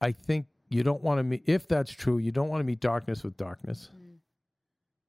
I think you don't want to meet if that's true you don't want to meet darkness with darkness Mm.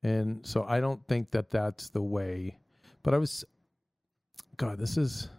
And so i don't think that that's the way but i was god this is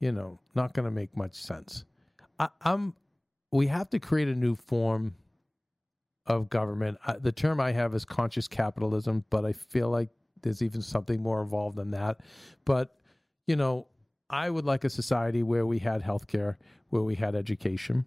you know not going to make much sense. I, i'm we have to create a new form of government. I, the term i have is conscious capitalism but i feel like there's even something more involved than that. But you know i would like a society where we had healthcare where we had education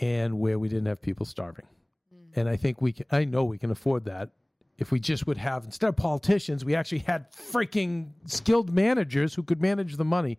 and where we didn't have people starving. Mm. And I think we can, I know we can afford that if we just would have, instead of politicians, we actually had freaking skilled managers who could manage the money.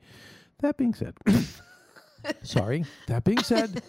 That being said, sorry, that being said, that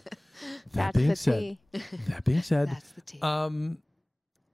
That's being the said, tea. that being said, That's the tea. um,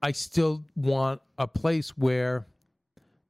I still want a place where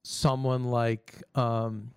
someone like, um,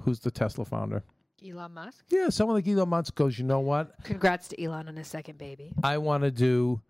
who's the Tesla founder? Elon Musk. Yeah, someone like Elon Musk goes, you know what? Congrats to Elon on his second baby. I want to do,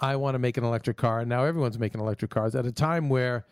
I want to make an electric car. And now everyone's making electric cars at a time where,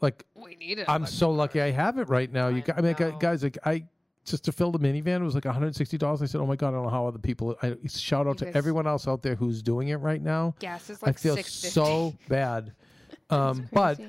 like, We need it. I'm so lucky I have it right now. You, I I mean, know. guys, like, I just to fill the minivan was like 160 dollars. I said, oh my god, I don't know how other people. I shout out You to everyone else out there who's doing it right now. Gas is like I like feel 650. so bad. Um, but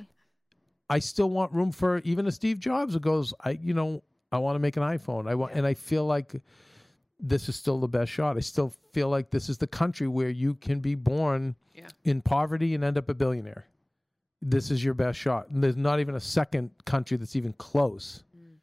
I still want room for even a Steve Jobs who goes, I, you know, I want to make an iPhone. I want, Yeah. and I feel like this is still the best shot. I still feel like this is the country where you can be born Yeah. in poverty and end up a billionaire. This is your best shot. And there's not even a second country that's even close. Mm.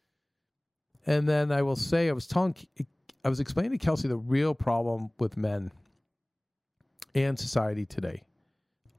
And then I will say, I was telling, I was explaining to Kelsey the real problem with men and society today.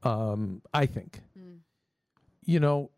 Um, I think Mm. you know,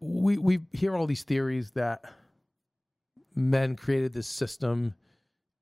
we we hear all these theories that men created this system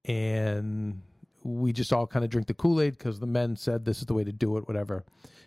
and we just all kind of drink the Kool Aid because the men said this is the way to do it, whatever.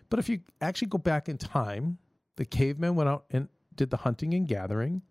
But if you actually go back in time, the cavemen went out and did the hunting and gathering,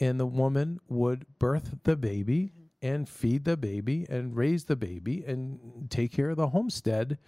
and the woman would birth the baby mm-hmm. and feed the baby and raise the baby and take care of the homestead.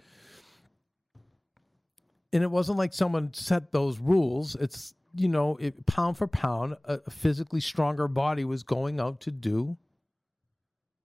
And it wasn't like someone set those rules. It's, you know, it, pound for pound, a physically stronger body was going out to do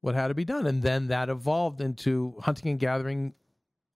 what had to be done. And then that evolved into hunting and gathering.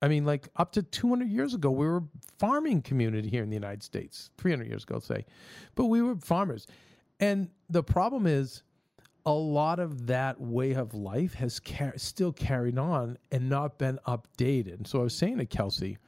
I mean, like up to 200 years ago, we were farming community here in the United States, 300 years ago, say. But we were farmers. And the problem is, a lot of that way of life has car- still carried on and not been updated. And so I was saying to Kelsey,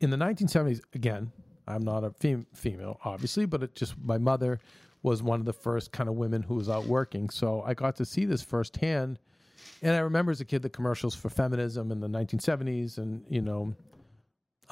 in the 1970s, again, I'm not a fem- female, obviously, but it just my mother was one of the first kind of women who was out working. So I got to see this firsthand. And I remember as a kid the commercials for feminism in the 1970s and, you know,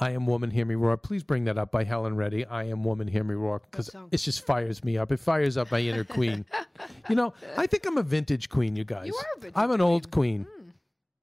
I am woman, hear me roar. Please bring that up by Helen Reddy. I am woman, hear me roar, because it just fires me up. It fires up my inner queen. you know, I think I'm a vintage queen, you guys. You are a vintage I'm an old queen. queen.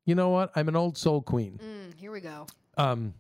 You know what? I'm an old soul queen. Mm, here we go. Um,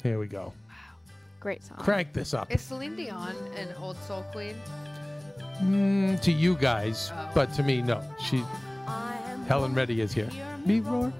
here we go. Great song. Crank this up Is Celine Dion an old soul queen? mm, to you guys, Oh. but to me, no. She, Helen Reddy is here. Me roar.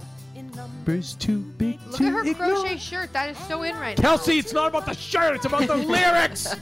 Numbers too big Look to at her ignore. crochet shirt. That is so in right now. Kelsey, it's not about the shirt. It's about the lyrics.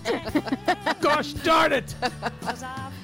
Gosh darn it.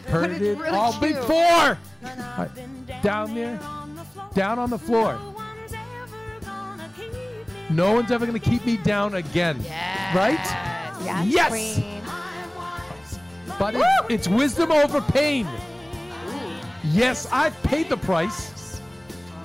Heard it's it really all cute. before. Right, Down there, down on the floor. No one's ever going to keep me down again. now. Right? Yes, Yes! queen. But it, it's wisdom over pain. Yes, I've paid the price,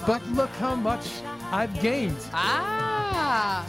but look how much I've gained. Ah.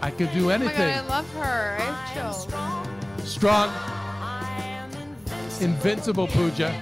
I could do Oh my god, anything. I love her. I have chills. Strong, invincible Pooja.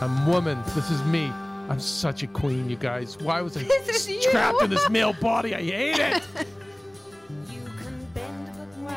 I'm woman. This is me. I'm such a queen, you guys. Why was I This is you. trapped in this male body? I hate it.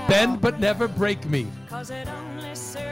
Bend but never break me.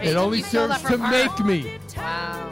It only You stole serves to from make me. Wow.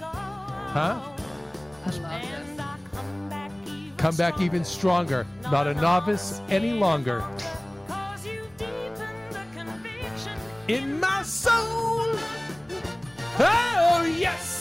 Huh? I love this. Come back even stronger. Not a novice any longer. In my soul. Oh, yes.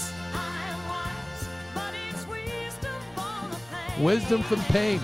Wisdom from pain.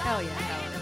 Hell yeah.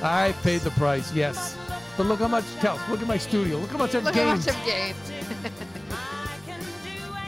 I paid the price, yes. But look how much, Kels, look at my studio. Look how much I've Look how gained. much I've gained.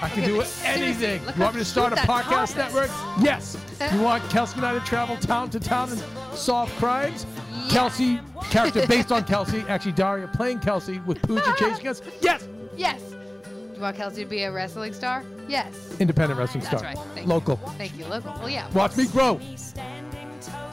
I can do anything. You want me to start a podcast network? Yes. You want Kelsey and I to travel town to town and solve crimes? Kelsey, character based on Kelsey, actually Daria playing Kelsey with Pooja chasing us? Yes. Yes. Do you want Kelsey to be a wrestling star? Yes. Independent wrestling That's star. right. Thank Local. You. Thank you. Local. Well, yeah. Watch me grow.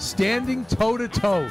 Standing toe to toe.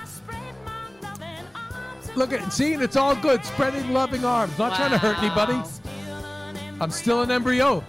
Look at see, it's all good. Spreading loving arms. Not trying to hurt anybody. I'm still an embryo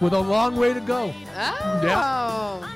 with a long way to go. Oh.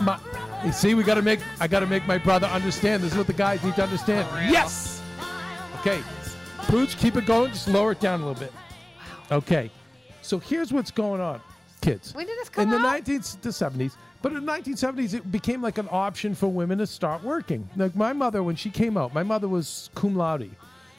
My, you see, we got to make. I got to make my brother understand. This is what the guys need to understand. Yes. Okay, Pooch, keep it going. Just lower it down a little bit. Okay. So here's what's going on, kids. When did this come In the out? 19s, the 70s, but in the 1970s, it became like an option for women to start working. Like my mother, when she came out, my mother was cum laude,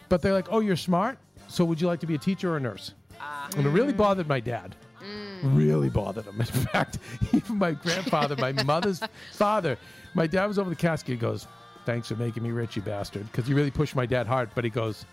but they're like, "Oh, you're smart. So would you like to be a teacher or a nurse?" Ah. And it really bothered my dad. Mm. Really bothered him. In fact, even my grandfather, my mother's father, my dad was over the casket. He goes, "Thanks for making me rich, you bastard," because he really pushed my dad hard. But he goes,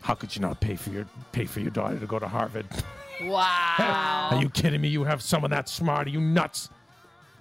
"How could you not pay for your pay for your daughter to go to Harvard? Wow. Are you kidding me? You have someone that smart? Are you nuts?"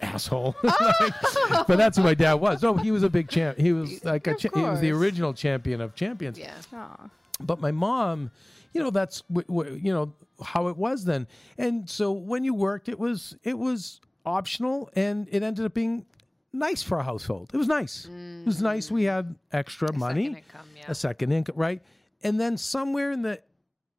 Asshole, Like, oh. but that's who my dad was. No, he was a big champ. He was like a Of cha- he was the course. original champion of champions yeah. Aw. but my mom you know that's w- w- you know how it was then and so when you worked it was it was optional and it ended up being nice for our household it was nice it was nice we mm. had extra money Second income, yeah. a second income right and then somewhere in the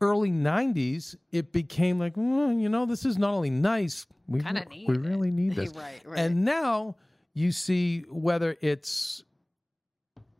early 90s it became like "Mm, you know this is not only nice we, re- need we it." really need this right, right. and now you see whether it's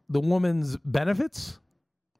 the woman's benefits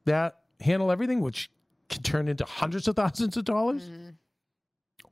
that handle everything, which can turn into hundreds of thousands of dollars Mhm.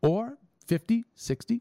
or 50 60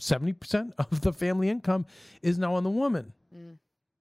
70% of the family income is now on the woman Mm.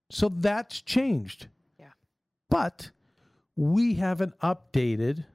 so that's changed Yeah. but we haven't updated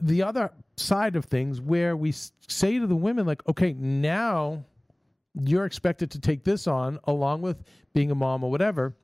the other side of things where we say to the women like okay now you're expected to take this on along with being a mom or whatever.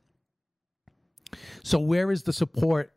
So where is the support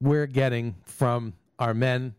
we're getting from our men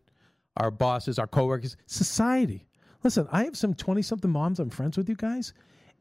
our bosses our coworkers? Society. Listen i have some 20 something moms i'm friends with you guys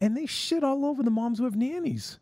and they shit all over the moms who have nannies.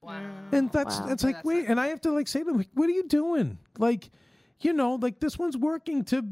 Wow. and that's Wow. that's like that's wait and i have to like say to them like, what are you doing? Like you know like this one's working to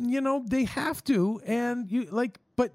you know they have to and you like but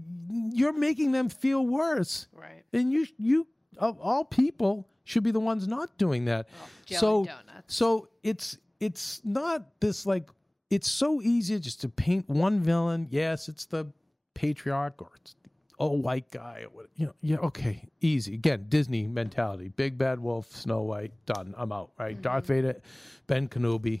you're making them feel worse. Right. and you you of all people should be the ones not doing that. Jelly so donuts. so it's it's not this like it's so easy just to paint one villain. Yes it's the patriarch or it's the old white guy or what you know yeah okay easy. Again disney mentality. Big bad wolf snow white done. I'm out right? Mm-hmm. Darth vader ben kenobi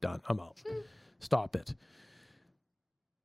done. I'm out. Stop it.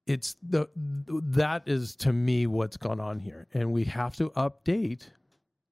It's the that is to me what's gone on here. And we have to update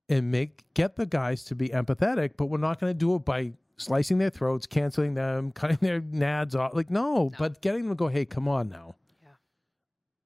and make get the guys to be empathetic but we're not going to do it by slicing their throats canceling them cutting their nads off. Like no, but getting them to go hey come on now. Yeah.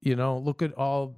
you know look at all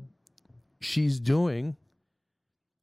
she's doing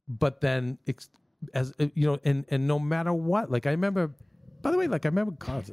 but then ex- as you know and and no matter what like i remember by the way like i remember God,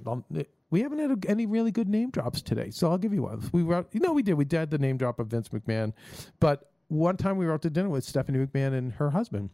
we haven't had any really good name drops today so i'll give you one we wrote you know we did we did the name drop of vince mcmahon but one time we were out to dinner with stephanie mcmahon and her husband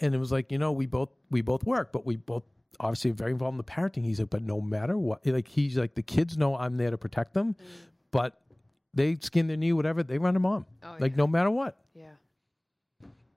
and it was like you know we both we both work but we both obviously very involved in the parenting he's like but no matter what like he's like the kids know i'm there to protect them mm. but they skin their knee whatever they run them on Oh, like yeah. no matter what Yeah.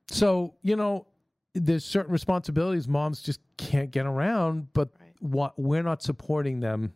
so you know, there's certain responsibilities moms just can't get around, but. What we're not supporting them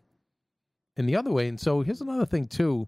in the other way. And so here's another thing too.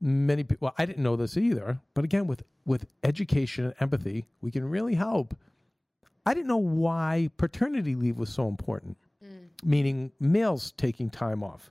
Many people, well, I didn't know this either, but again, with with education and empathy, we can really help. I didn't know why paternity leave was so important, Mm. meaning males taking time off.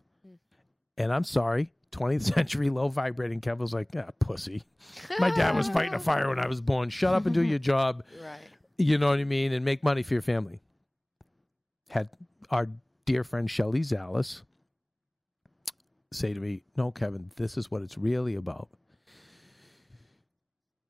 And I'm sorry, 20th century low vibrating Kev was like, ah, pussy. My dad was fighting a fire when I was born. Shut up and do your job. Right. You know what I mean? And make money for your family. Had our dear friend Shelley Zalis say to me, No, Kevin, this is what it's really about.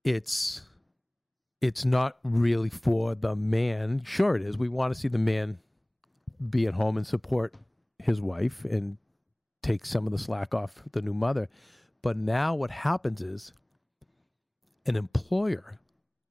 It's it's not really for the man. Sure it is. We want to see the man be at home and support his wife and take some of the slack off the new mother. But now what happens is an employer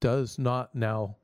does not now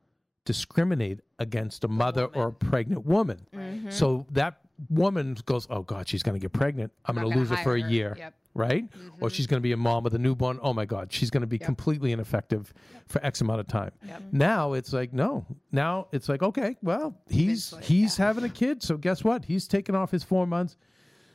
discriminate against a mother or a pregnant woman. Mm-hmm. So that woman goes, "Oh God, she's going to get pregnant. I'm Not going to lose her for a her. year." Yep. Right? Or she's going to be a mom with a newborn. Oh my God, she's going to be Yep. completely ineffective for X amount of time. Yep. Now it's like no. Now it's like okay, well he's Eventually, he's yeah. having a kid, so guess what? He's taking off his four months.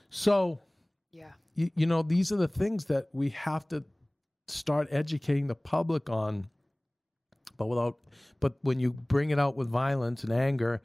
So Yeah. you, you know these are the things that we have to start educating the public on but without but when you bring it out with violence and anger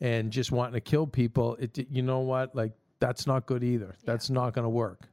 and just wanting to kill people it you know what? Like that's not good either. That's not going to work.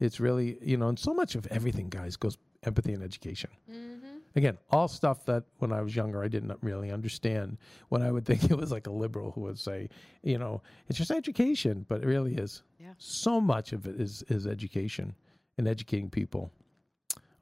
It's really you know and so much of everything guys goes empathy and education. Mm-hmm. again all stuff that when i was younger i didn't really understand. When i would think it was like a liberal who would say you know it's just education but it really is. Yeah. so much of it is is education and educating people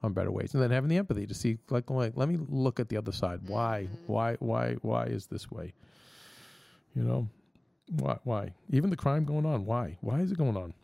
on better ways. And then having the empathy to see like, like let me look at the other side. Why mm-hmm. why why why is this way? You know why why? Even the crime going on why? Why is it going on?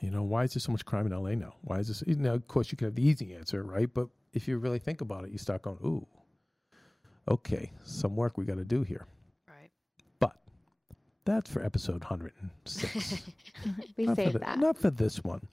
You know why is there so much crime in la now? Why is this now of course you can have the easy answer right? But if you really think about it you start going ooh okay some work we got to do here. Right. but that's for episode 106 we not, saved the- that. not for this one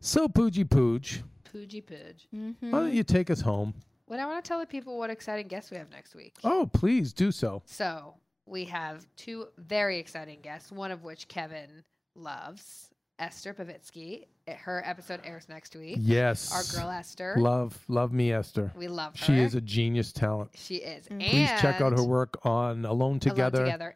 so poogie pooge Poogie Pooge. Mm-hmm. why don't you take us home Well, I want to tell the people what exciting guests we have next week. oh please do so So we have two very exciting guests, one of which Kevin loves, Esther Povitsky. Her episode airs next week. Yes. Our girl Esther. Love, love me, Esther. we love her. She is a genius talent. She is. Please check out her work on Alone Together, Together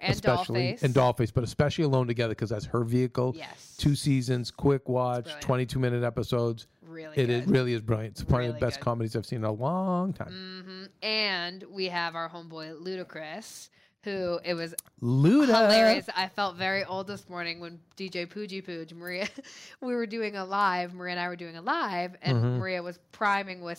and especially Dollface. and Dollface, but especially Alone Together because that's her vehicle. Yes. Two seasons, quick watch, twenty-two minute episodes. Really It good. is, really is brilliant. It's probably Really the best good. comedies I've seen in a long time. hmm And we have our homeboy Ludacris, who it was Luda. hilarious. I felt very old this morning when DJ Pooji Pooj, Maria, we were doing a live. Maria and I were doing a live, and Mhm. Maria was priming with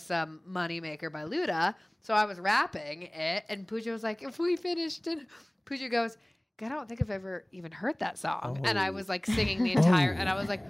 some Moneymaker by Luda. So I was rapping it, and Pooja was like, "If we finished," and Pooja goes, "I don't think I've ever even heard that song." And I Oh. was like singing the entire, Oh. and I was like,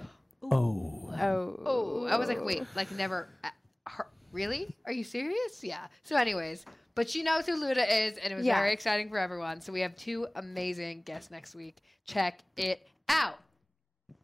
Oh. Oh. "Oh!" I was like, "Wait, like never." Uh, her, really? Are you serious? Yeah. So, anyways. But she knows who Luda is, and it was Yeah. very exciting for everyone. So we have two amazing guests next week. Check it out.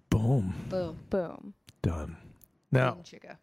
Boom. Boom. Boom. Done. Now Boom, chicka.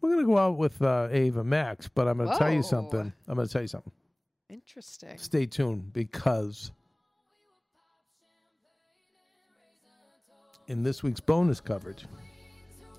we're gonna go out with uh, Ava Max, but I'm gonna tell you Whoa. something. I'm gonna tell you something. Interesting. Stay tuned because in this week's bonus coverage,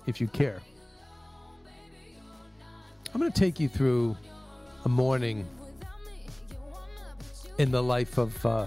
if you care, I'm going to take you through a morning in the life of uh,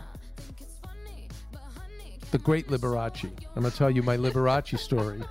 the great Liberace. I'm going to tell you my Liberace story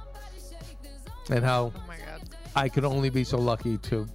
and how Oh. I could only be so lucky to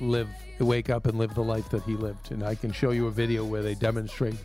live, wake up and live the life that he lived. And I can show you a video where they demonstrate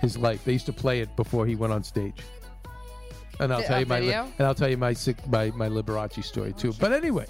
his life. They used to play it before he went on stage. And I'll The- tell you my li- video? and I'll tell you my my my Liberace story too. But anyway,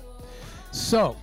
so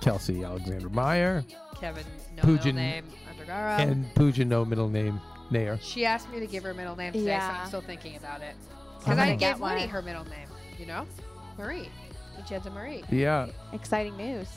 Kelsey Alexander Meyer Kevin, no middle name. Undergaro. and Pooja, no middle name, Nair. she asked me to give her a middle name today, so Yeah. I'm still thinking about it. Because gonna I get gave Winnie one. her middle name, you know? Marie. Lucenza Marie. Yeah, Exciting news.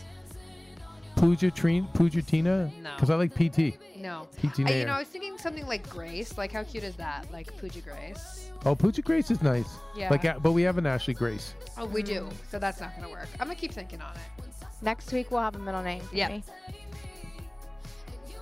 Pooja Trina, Pooja Tina. No. because I like PT. No. PT I, you know, I was thinking something like Grace. Like, how cute is that? Like Pooja Grace. oh, Pooja Grace is nice. Yeah. Like, but we have an Ashley Grace. Oh, we do. So that's not going to work. I'm going to keep thinking on it. Next week we'll have a middle name. for Yep. me.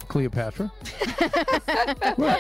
Cleopatra.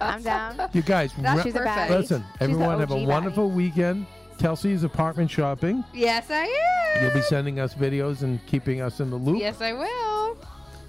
I'm down. You guys, That's She's a baddie. listen. She's the everyone have a OG wonderful baddie. weekend. Kelsey's apartment shopping. Yes, I am. You'll be sending us videos and keeping us in the loop. Yes, I will.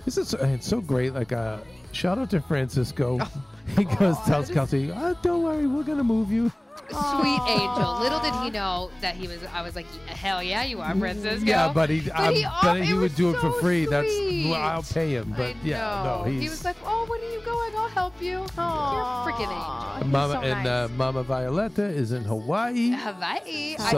This is it's so great. Like uh, shout out to Francisco. he goes Oh, tells Kelsey, oh, "Don't worry, we're gonna move you." Sweet angel. Little did he know that he was. I was like, hell yeah, you are, Francisco. Yeah, but he, But um, he, but off- he would was do it for so free. That's sweet. well, I'll pay him. But I yeah, know. no, he's he was like, oh, when are you going? I'll help you. You're a freaking angel. Mama so and uh. Mama Violetta is in Hawaii. Hawaii. So-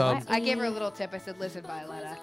I, I gave her a little tip. I said, listen, Violetta,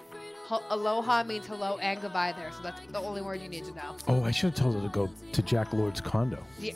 aloha means hello and goodbye there. So that's the only word you need to know. Oh, I should have told her to go to Jack Lord's condo, Yeah.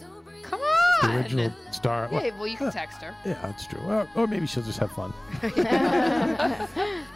Come the on. original star. well, Yeah, well, you can text her. yeah, that's true. Or, or maybe she'll just have fun. I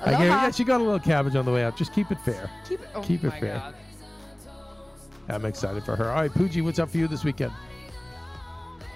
Aloha. gave, yeah, she got a little cabbage on the way out. Just keep it fair. Keep it, oh keep it fair. God. I'm excited for her. All right, Pooji, what's up for you this weekend?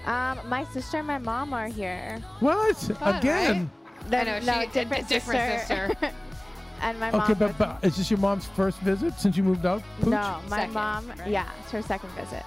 Um, my sister and my mom are here. What Fun, again? They're- know, no, she- different, a different sister. and my mom. Okay, but, with- but is this your mom's first visit since you moved out? Pooch? no, my Second, mom. right? Yeah, it's her second visit.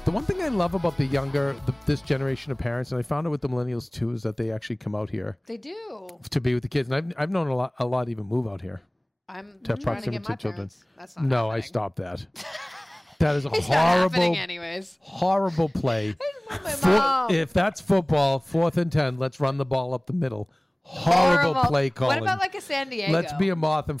The one thing I love about the younger, the, this generation of parents, and I found it with the millennials too, is that they actually come out here They do. to be with the kids. And I've, I've known a lot, a lot even move out here. I'm To have trying to proximity get to my children. parents. That's not No, I happening. stopped that. that is a It's not happening horrible, anyways. horrible play. Four- mom. if that's football, fourth and ten, let's run the ball up the middle. Horrible, play calling. What about like a San Diego? Let's be a moth and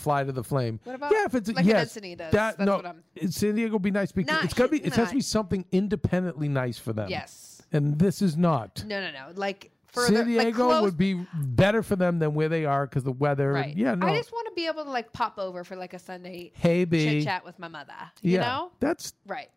fly to the flame. What about yeah, if it's like an yes, Encinitas? that That's no, what I'm- San Diego would be nice because Not- it's gotta be. It has to be something independently nice for them. Yes. and this is not. No, no, no. Like further, San Diego like close, would be better for them than where they are because the weather. right. Yeah, no. I just want to be able to like pop over for like a Sunday hey, chit chat with my mother. You yeah, know? that's Right.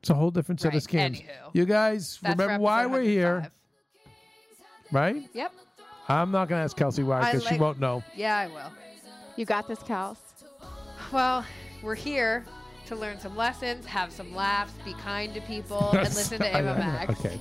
it's a whole different set Right, of scams. anywho. You guys That's remember why we're here, right? Yep. I'm not gonna ask Kelsey why I because she won't know. Yeah, I will. You got this, Kels. Well, we're here to learn some lessons, have some laughs, be kind to people, and listen to I Ava Max. Okay.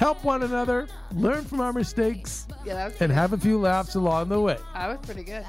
Help one another, learn from our mistakes, Yeah, that was and have a few laughs along the way. that was pretty good.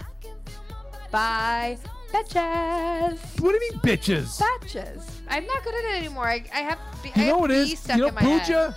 Bye, bitches. What do you mean, bitches? Batches. I'm not good at it anymore. I, I have. B- I You know have what B it is? stuck You know, in my head.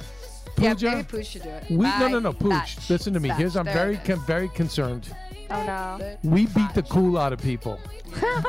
Pooja, Yeah, maybe Pooch should do it. we no no no Pooch. Batch. Listen to me. Batch. Here's I'm There very con- very concerned. Oh no. We beat the cool out of people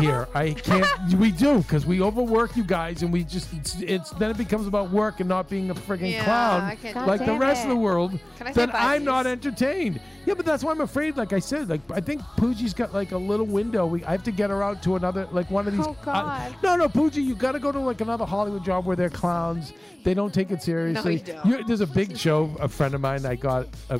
here. I can't. we do because we overwork you guys, and we just it's, it's then it becomes about work and not being a frigging Yeah, clown I can't God do like the rest of the world. Can I say then I'm not entertained. Yeah, but that's why I'm afraid. Like I said, like I think Pooji's got like a little window. We I have to get her out to another like one of these. Oh, uh, God. no, no, Pooji, you got to go to like another Hollywood job where they're clowns. They don't take it seriously. don't. You're- there's a big show. A friend of mine, I got a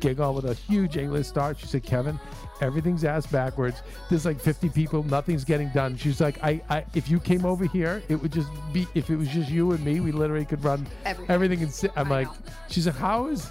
gig on with a huge A-list star. She said, Kevin. Everything's ass backwards. There's like 50 people. Nothing's getting done. She's like, I, I, if you came over here, it would just be. If it was just you and me, we literally could run Everything. everything. And sit. I'm I like, know. she's like, how is,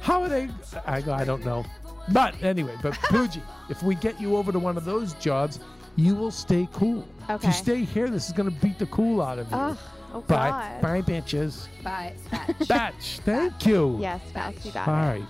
how are they? I go, I don't know. But anyway, but Pooji, if we get you over to one of those jobs, you will stay cool. Okay. If you stay here, this is gonna beat the cool out of you. Ugh. Oh bye, God. bye, bitches. Bye. Batch. Batch, thank you. Yes, Alex, you got All it. right.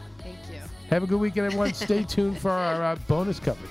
Have a good weekend, everyone. Stay tuned for our uh, bonus coverage.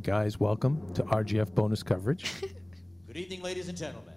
Guys, welcome to RGF bonus coverage. Good evening, ladies and gentlemen.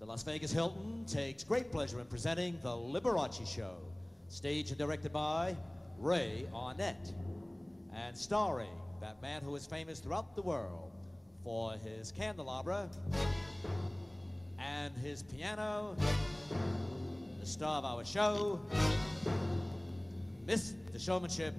The Las Vegas Hilton takes great pleasure in presenting The Liberace Show, staged and directed by Ray Arnett, and starring that man who is famous throughout the world for his candelabra and his piano, the star of our show, Miss the Showmanship,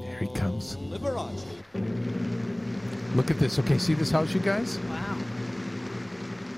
There he comes. Liberace. Look at this. Okay, see this house, you guys? Wow.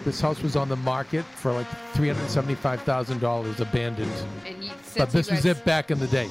This house was on the market for like $375,000 abandoned. And you, But this you was it back in the day.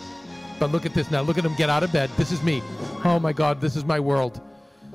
But look at this now. Look at him get out of bed. This is me. Oh my God, this is my world.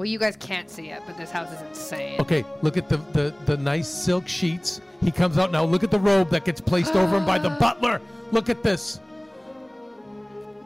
Well, you guys can't see it, but this house is insane. Okay, look at the, the, the nice silk sheets. He comes out now. Look at the robe that gets placed over him by the butler. Look at this.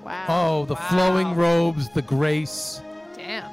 Wow. Oh, the flowing robes, the grace. Damn.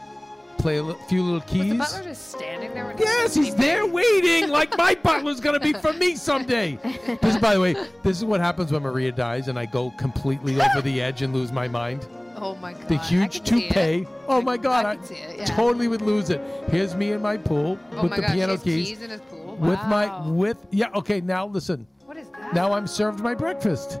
Play a few little Was keys. the butler just standing there? Yes, he's there waiting, like my butler's gonna be for me someday. This, by the way, this is what happens when Maria dies, and I go completely over the edge and lose my mind. Oh my god. The huge can toupee. Oh my God, I I, can it, yeah. totally would lose it. Here's me in my pool Oh with my the gosh, he piano keys, keys in his pool. with my with yeah. Okay, now listen. What is that? Now I'm served my breakfast.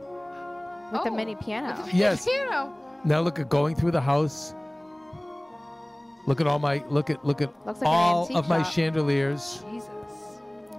With the Oh. mini piano. With the Yes. piano. Now look at going through the house. Look at all my look at look at Looks like all antique of my chandeliers. Jesus.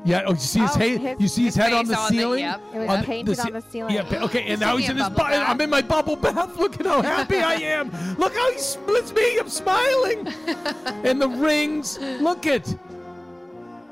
Yeah. Oh, you see his, Oh, head? his- you see his, his head on face the on the- ceiling? yep. It was On painted ce- on the ceiling. Yeah. Okay. And now He's he's in his. a Bu- bath. I'm in my bubble bath. Look at how happy I am. Look how he splits me. I'm smiling. and the rings. Look it.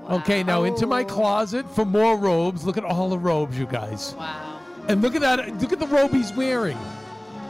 Okay. Now into my closet for more robes. Look at all the robes, you guys. Wow. And look at that. Look at the robe he's wearing.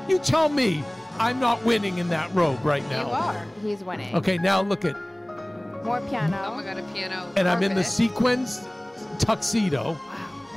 You tell me I'm not winning in that robe right now. You are. He's winning. Okay, now look at, More piano. Oh my god, a piano. and I'm in the carpet. sequins tuxedo,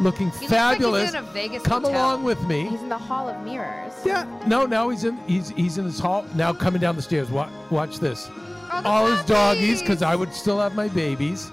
looking He looks like fabulous. he's in a Vegas Come hotel. along with me. He's in the Hall of Mirrors. Yeah. No, now he's in. He's he's in his hall. Now coming down the stairs. Watch, watch this. Oh, the All his doggies, because I would still have my babies.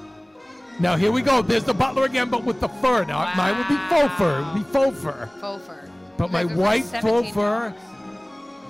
Now here we go. There's the butler again, but with the fur. Now mine would be faux fur. It would be faux fur. Faux fur. But my guys are for white faux 17 fur.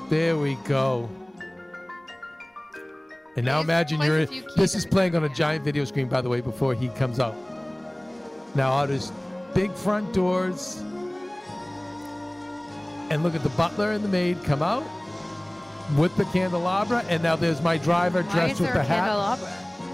There we go. And now imagine you're. a This is playing on a giant video screen, by the way, before he comes out. Now out his big front doors, and look at the butler and the maid come out with the candelabra, and now there's my driver Why dressed with the hat. candelabra?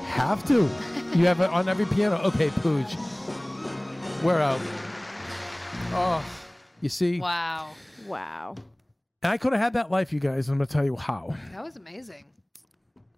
Have to. you have it on every piano. Okay, Pooj. We're out. Oh, you see, Wow. Wow. and I could have had that life, you guys. I'm gonna tell you how. That was amazing.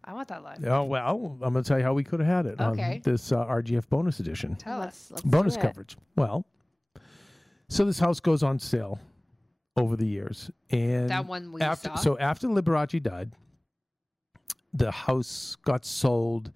I want that life. Oh well, I'm going to tell you how we could have had it Okay. on this uh, RGF bonus edition, Tell Let's, let's bonus do it. coverage. Well, so this house goes on sale over the years, and That one we after saw. so after Liberace died, the house got sold,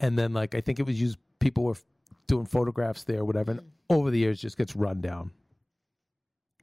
and then like I think it was used. People were f- doing photographs there, whatever, and over the years just gets run down,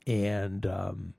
and um,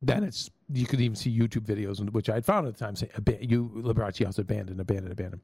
then it's you could even see YouTube videos, which I had found at the time saying you Liberace house abandoned, abandoned, abandoned.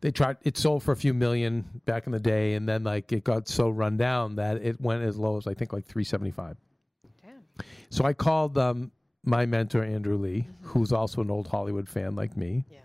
They tried it sold for a few million back in the day, and then like it got so run down that it went as low as I think like three seventy five. Damn. So I called um, my mentor Andrew Lee, who's also an old Hollywood fan like me, Yeah.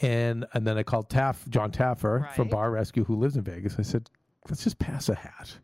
And and then I called Taff, John Taffer from Bar Rescue, who lives in Vegas. I said, let's just pass a hat.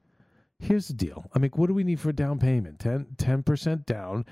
Here's the deal. I mean, what do we need for a down payment? 10 percent down.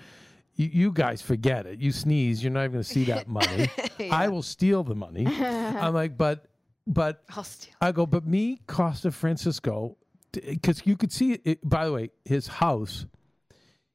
You, you guys forget it. You sneeze, you're not even going to see that money. I will steal the money. I'm like, but but I'll steal. I go, but me, Costa Francisco, because you could see it, it. By the way, his house,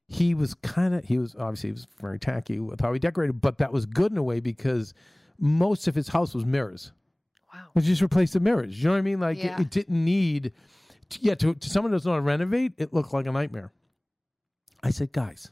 he was kind of, he was obviously he was very tacky with how he decorated, but that was good in a way because most of his house was mirrors. Wow. We just replaced the mirrors. You know what I mean? Like it- Yeah. it, didn't need. To, yeah, to, to someone who doesn't know how to renovate, it looked like a nightmare. I said, guys,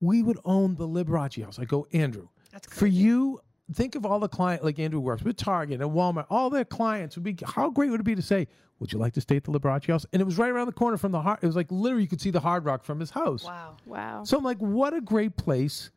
we would own the Liberace house. I go, Andrew, That's for you, think of all the client like Andrew works with Target and Walmart. All their clients would be. How great would it be to say, "Would you like to stay at the Liberace house?" And it was right around the corner from the hard. It was like literally you could see the Hard Rock from his house. Wow. Wow. So I'm like, what a great place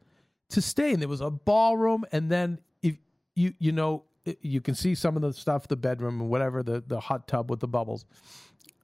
to stay. And there was a ballroom, and then if you you know you can see some of the stuff, the bedroom and whatever, the the hot tub with the bubbles.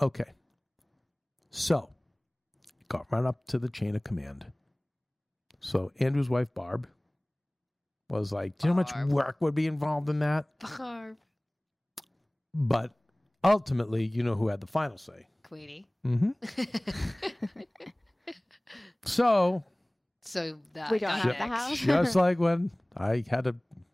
Okay. So got right up to the chain of command. So Andrew's wife Barb was like, "Do you know how much Barb. work would be involved in that?" Barb. But ultimately, you know who had the final say. Queenie. Mm-hmm. So so that We don't got have next. the house. just like when I had a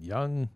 young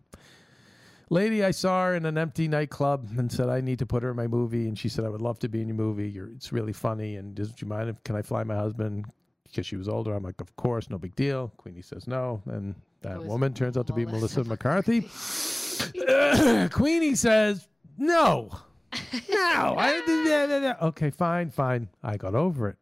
lady I saw her in an empty nightclub and said I need to put her in my movie, and she said I would love to be in your movie. You're, it's really funny, and does you mind if can I fly my husband? Because she was older, I'm like, of course, no big deal. Queenie says no, and that woman turns out to be Melissa McCarthy. Queenie says no, no. I, okay, fine, fine. I got over it.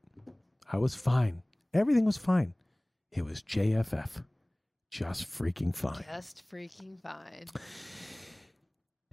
I was fine. Everything was fine. It was JFF. Just freaking fine. Just freaking fine.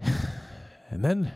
And then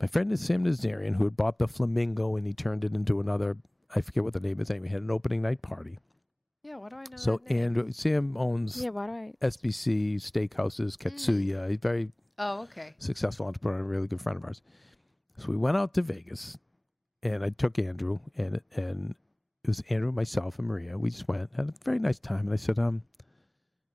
my friend is Sam Nazarian, who had bought the Flamingo and he turned it into another, I forget what the name is. Anyway, had an opening night party. Yeah, what do I know? So that name? Andrew, Sam owns Yeah, why do I? SBC Steakhouses, Katsuya. He's very Oh, okay. successful entrepreneur, and a really good friend of ours. So we went out to Vegas, and I took Andrew, and and it was Andrew, myself, and Maria. We just went, had a very nice time, and I said, um,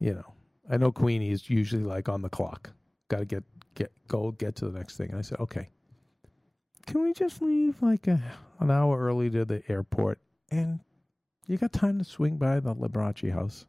you know, I know Queenie is usually like on the clock, got to get get go get to the next thing, and I said, okay, can we just leave like a, an hour early to the airport, and you got time to swing by the Liberace house,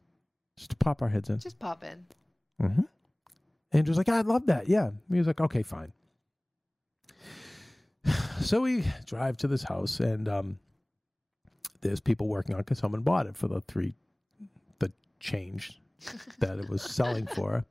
just to pop our heads in. Just pop in. Mm-hmm. Andrew's like, I love that. Yeah. He was like, okay, fine. So we drive to this house, and um, there's people working on it because someone bought it for the three, the change that it was selling for.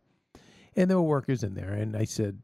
And there were workers in there, and I said,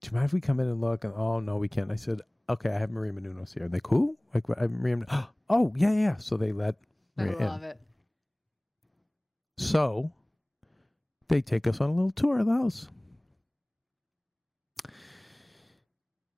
"Do you mind if we come in and look?" And oh no, we can't. I said, "Okay, I have Maria Menounos here." And like, who? Like, I Maria. Men- Oh yeah, yeah. So they let I Maria in. love it. So they take us on a little tour of the house.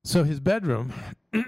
So his bedroom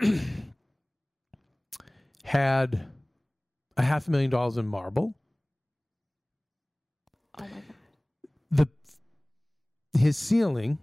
had a half a million dollars in marble. Oh my god. The his ceiling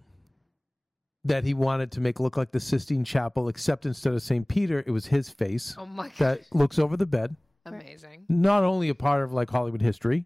that he wanted to make look like the Sistine Chapel, except instead of St. Peter, it was his face Oh my god. that looks over the bed. Amazing. not only a part of like Hollywood history,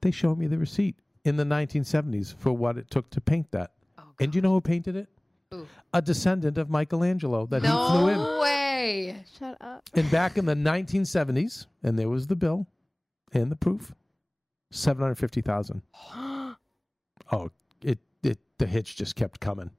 they showed me the receipt in the 1970s for what it took to paint that. Oh, And do you know who painted it? Who? A descendant of Michelangelo that he flew in. no way. Shut up. And back in the 1970s, and there was the bill and the proof, 750,000. Oh, it it the hits just kept coming.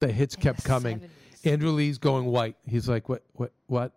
The hits In kept the coming. 70s. Andrew Lee's going white. He's like, "What? What? What?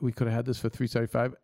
We could have had this for three seventy five.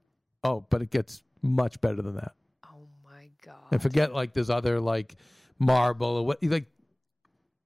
Oh, but it gets much better than that. Oh my god. And forget like there's other like marble or what like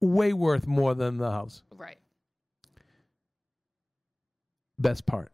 way worth more than the house. Right. Best part.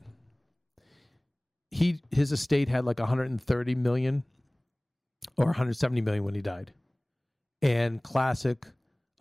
He his estate had like 130 million or 170 million when he died. And classic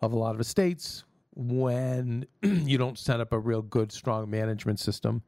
of a lot of estates when you don't set up a real good strong management system,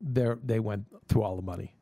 they they went through all the money.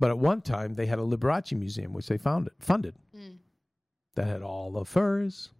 But at one time they had a Liberace museum which they founded funded. Mm. that had all the furs,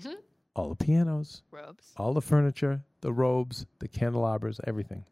Mhm. all the pianos, Robes. all the furniture, the robes, the candelabras, everything.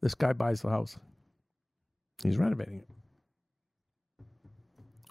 This guy buys the house. He's renovating it.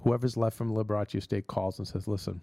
whoever's left from Liberace estate calls and says, "Listen,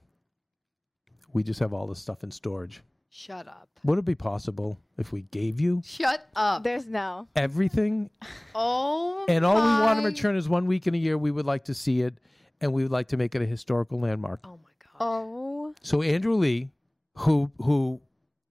we just have all this stuff in storage. Shut up. Would it be possible if we gave you Shut up. There's no. everything oh and all we want in my- return is one week in a year? We would like to see it, and we would like to make it a historical landmark." Oh my god. Oh. So Andrew Lee, who who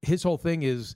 his whole thing is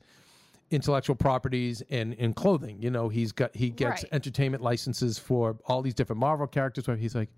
intellectual properties and, and clothing. You know, he's got he gets Right. entertainment licenses for all these different Marvel characters. Where he's like,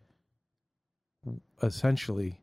essentially,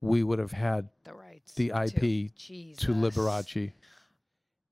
we would have had the rights. the IP Jesus. to Liberace.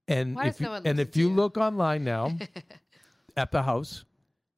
And Why if you, no and if you you? look online now at the house,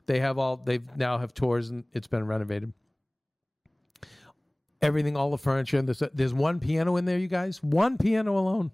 they have all they've now have tours and it's been renovated. Everything, all the furniture, and there's there's one piano in there, you guys. One piano alone,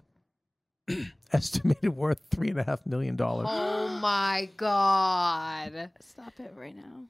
estimated worth three and a half million dollars. Oh my god. Stop it right now.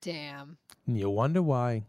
Damn. And you wonder why?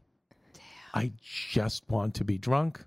I just want to be drunk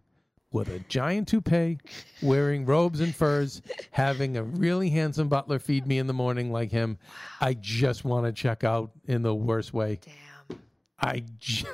with a giant toupee, wearing robes and furs, having a really handsome butler feed me in the morning like him. I just want to check out in the worst way. Damn. I j-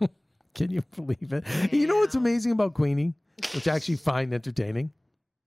can you believe it? You know what's amazing about Queenie, which I actually find entertaining,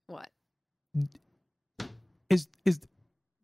What? is is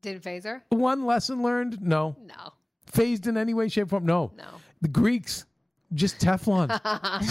Didn't phaser? one lesson learned? No, No. fazed in any way, shape, or form? No. No. The Greeks, just Teflon.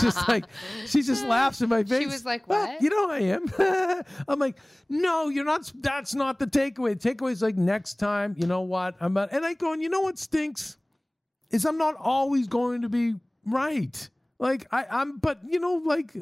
Just like she just laughs in my face. She was like, "Ah, "What?" you know I am. I'm like, no, you're not. That's not the takeaway. The takeaway is like next time. You know what? I'm about, and I go, and you know what stinks is I'm not always going to be right. Like I, I'm, but you know, like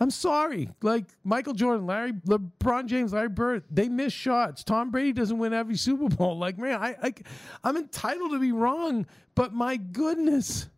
I'm sorry. Like Michael Jordan, Larry, LeBron James, Larry Bird, they miss shots. Tom Brady doesn't win every Super Bowl. Like man, I, I I'm entitled to be wrong, but my goodness.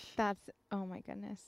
My gosh. That's. Oh my goodness.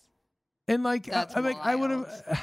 And like, I, That's I like, I would have.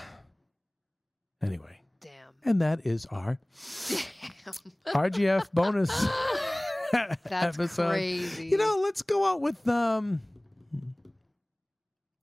anyway, Damn. and that is our Damn. RGF bonus That's episode. crazy. You know, let's go out with um,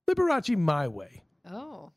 Liberace my way. Oh.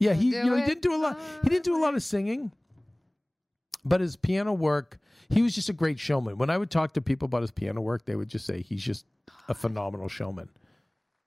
Yeah, he you know he didn't do a lot. He didn't do a lot of singing, but his piano work. He was just a great showman. When I would talk to people about his piano work, they would just say he's just a phenomenal showman.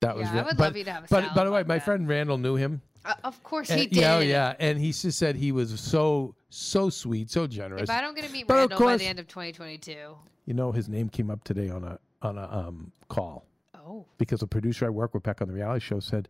That was Yeah, I would but, love you to have a But by the way, like my that. friend Randall knew him. Uh, of course And- he did. Yeah, yeah, and he just said he was so so sweet, so generous. If I don't get to meet But Randall by the end of 2022. You know, his name came up today on a on a um, call Oh. because a producer I work with back on the reality show said,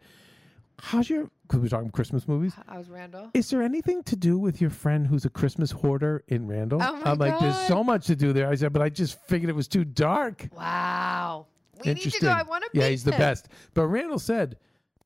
"How's your?" Because we're talking Christmas movies. I was Randall. Is there anything to do with your friend who's a Christmas hoarder in Randall? Oh my I'm like, there's so much to do there. I said, but I just figured it was too dark. Wow. We need to go. I want to yeah, he's the him. best. But Randall said,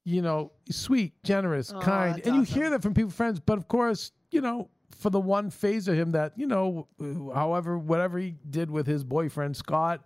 you know, sweet, generous, Oh, kind, and you awesome. hear that from people, friends. But of course, you know, for the one phase of him that you know, however, whatever he did with his boyfriend Scott,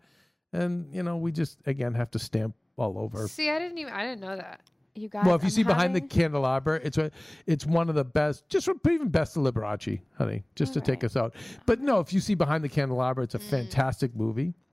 and you know, we just again have to stamp all over. See, I didn't even. I didn't know that. You guys. Well, if you I'm see behind the candelabra, it's a, it's one of the best, just even best of Liberace, honey, just to take us out. But no, if you see behind the candelabra, it's a Mm. fantastic movie Where do I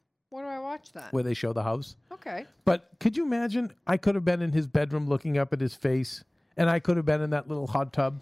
watch that? where they show the house. Okay. But could you imagine? I could have been in his bedroom looking up at his face, and I could have been in that little hot tub.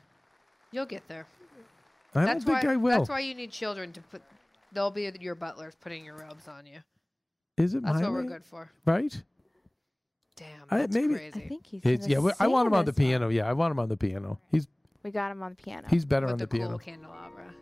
You'll get there. I that's don't think why. I will. That's why you need children to put. They'll be your butlers putting your robes on you. Is it That's my what we're good for. Right? Damn. I- That's maybe- I crazy. think he's. It's, gonna yeah, we- I want him on the this one. piano. Yeah, I want him on the piano. He's We got him on the piano. he's better With on the, the, cool piano. candelabra.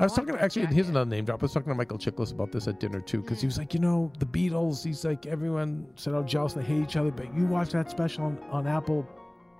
I was talking that actually. Here's another name drop. I was talking to Michael Chiklis about this at dinner too, because he was like, you know, the Beatles. He's like, everyone said how jealous they hate each other, but you watch that special on, on Apple,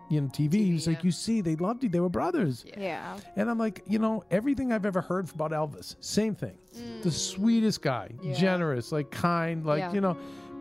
you know, TV. He's like, you see, they loved you. They were brothers. Yeah. And I'm like, you know, everything I've ever heard about Elvis, same thing. The sweetest guy, Mm. Yeah. generous, like kind, like Yeah. you know,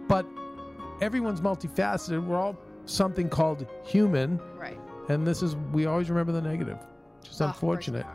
but everyone's multifaceted. We're all something called human, Right. and this is we always remember the negative. Just Oh, of unfortunate.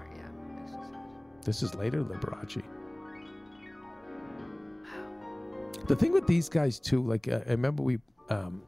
This is later Liberace. The thing with these guys too, like uh, I remember we, um,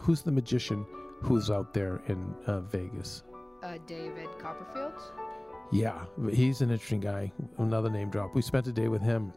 who's the magician who's out there in uh, Vegas? Uh, David Copperfield. Yeah, he's an interesting guy. Another name drop. We spent a day with him,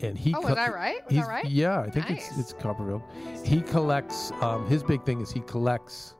and he. Oh, co- was I right? Was right? Yeah, I think it's it's Copperfield. He collects. Um, his big thing is he collects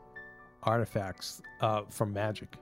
artifacts uh, from magic.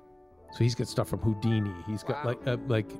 So he's got stuff from Houdini. He's got Wow. like uh, like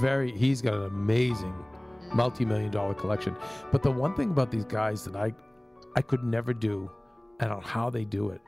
very. He's got an amazing Mm. multi-million dollar collection. But the one thing about these guys that I I could never do, and don't how they do it,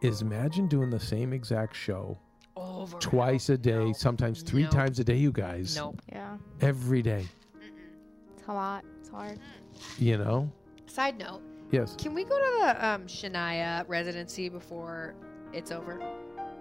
is imagine doing the same exact show Over. twice a day, No. sometimes three No. times a day, you guys. Nope. Yeah. Every day, It's a lot. It's hard. you know? Side note: Yes. Can we go to the um, Shania residency before it's over?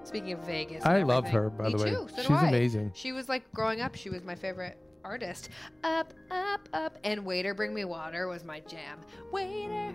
Speaking of Vegas, I love everything. her, by Me the way. Too. So She's amazing. She was like growing up. She was my favorite artist. Up, up, up, and waiter, bring me water was my jam. Waiter,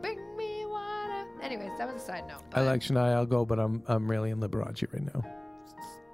bring me water. Anyways, that was a side note. I like Shania, I'll go, but I'm I'm really in Liberace right now.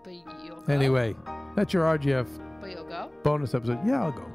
But you'll go. Anyway, that's your RGF but you'll go. bonus episode. Yeah, I'll go.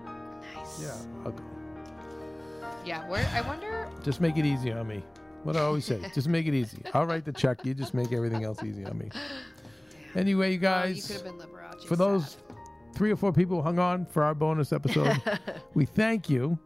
Nice. Yeah, I'll go. Yeah. Where? I wonder. Just make it easy on me. What I always say, just make it easy. I'll write the check. You just make everything else easy on me. Anyway, you Well, you guys, could have been Liberace. for those three or four people who hung on for our bonus episode, we thank you.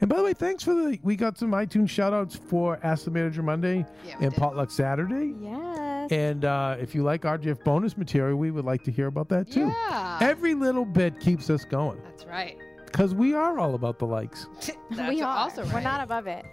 And by the way, thanks for the. We got some iTunes shout outs for Ask the Manager Monday Yeah, and did. Potluck Saturday. Yes. And uh, if you like RGF bonus material, we would like to hear about that too. Yeah. Every little bit keeps us going That's right. Because we are all about the likes. That's we are. also right. We're not above it.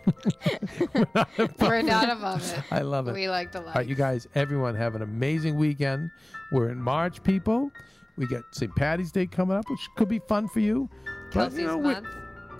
We're not above it. I love it. We like the light. All right, you guys, everyone have an amazing weekend. We're in March, people. We got St. Patty's Day coming up, which could be fun for you. But, Kelsey's you know, month.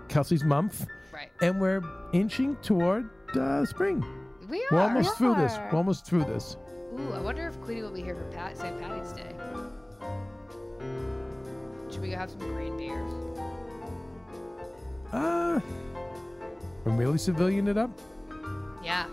Kelsey's month. Right. And we're inching toward uh, spring. We are. We're almost through this. We're almost through this. Ooh, I wonder if Queenie will be here for Pat St. Patty's Day. Should we go have some green beers? Uh, we're really civilian it up. Yeah.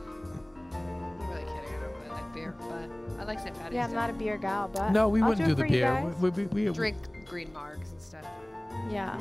I'm really kidding. I don't really like beer, but I like St. Patty's Yeah, I'm Day. not a beer gal, but no, we I'll wouldn't do it the beer. We, we, we, we- Drink green margs instead. Yeah.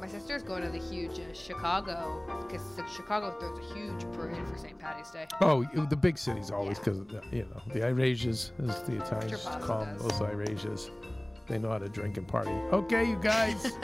My sister's going to the huge uh, Chicago because Chicago throws a huge parade for St. Patty's Day. Oh, the big cities always Yeah. because you know the Irasias, as the Italians Gervasio call them, does. those Irasias. They know how to drink and party. Okay, you guys.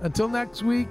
Until next week,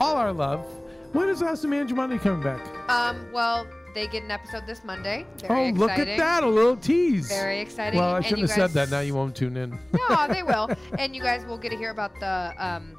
all our love. When is Ask the Manager Monday coming back? Um, well, they get an episode this Monday. Very oh, exciting. look at that! A little tease. Very exciting. well, I shouldn't have said that. Now you won't tune in. no, they will. And you guys will get to hear about the. Um,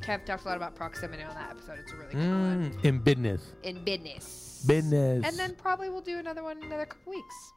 Kev talks a lot about proximity on that episode. It's a really good one. Mm, in business. In business. Business. And then probably we'll do another one in another couple weeks.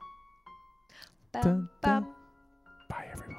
Dun, Bum, dun. bum. Bye, everyone.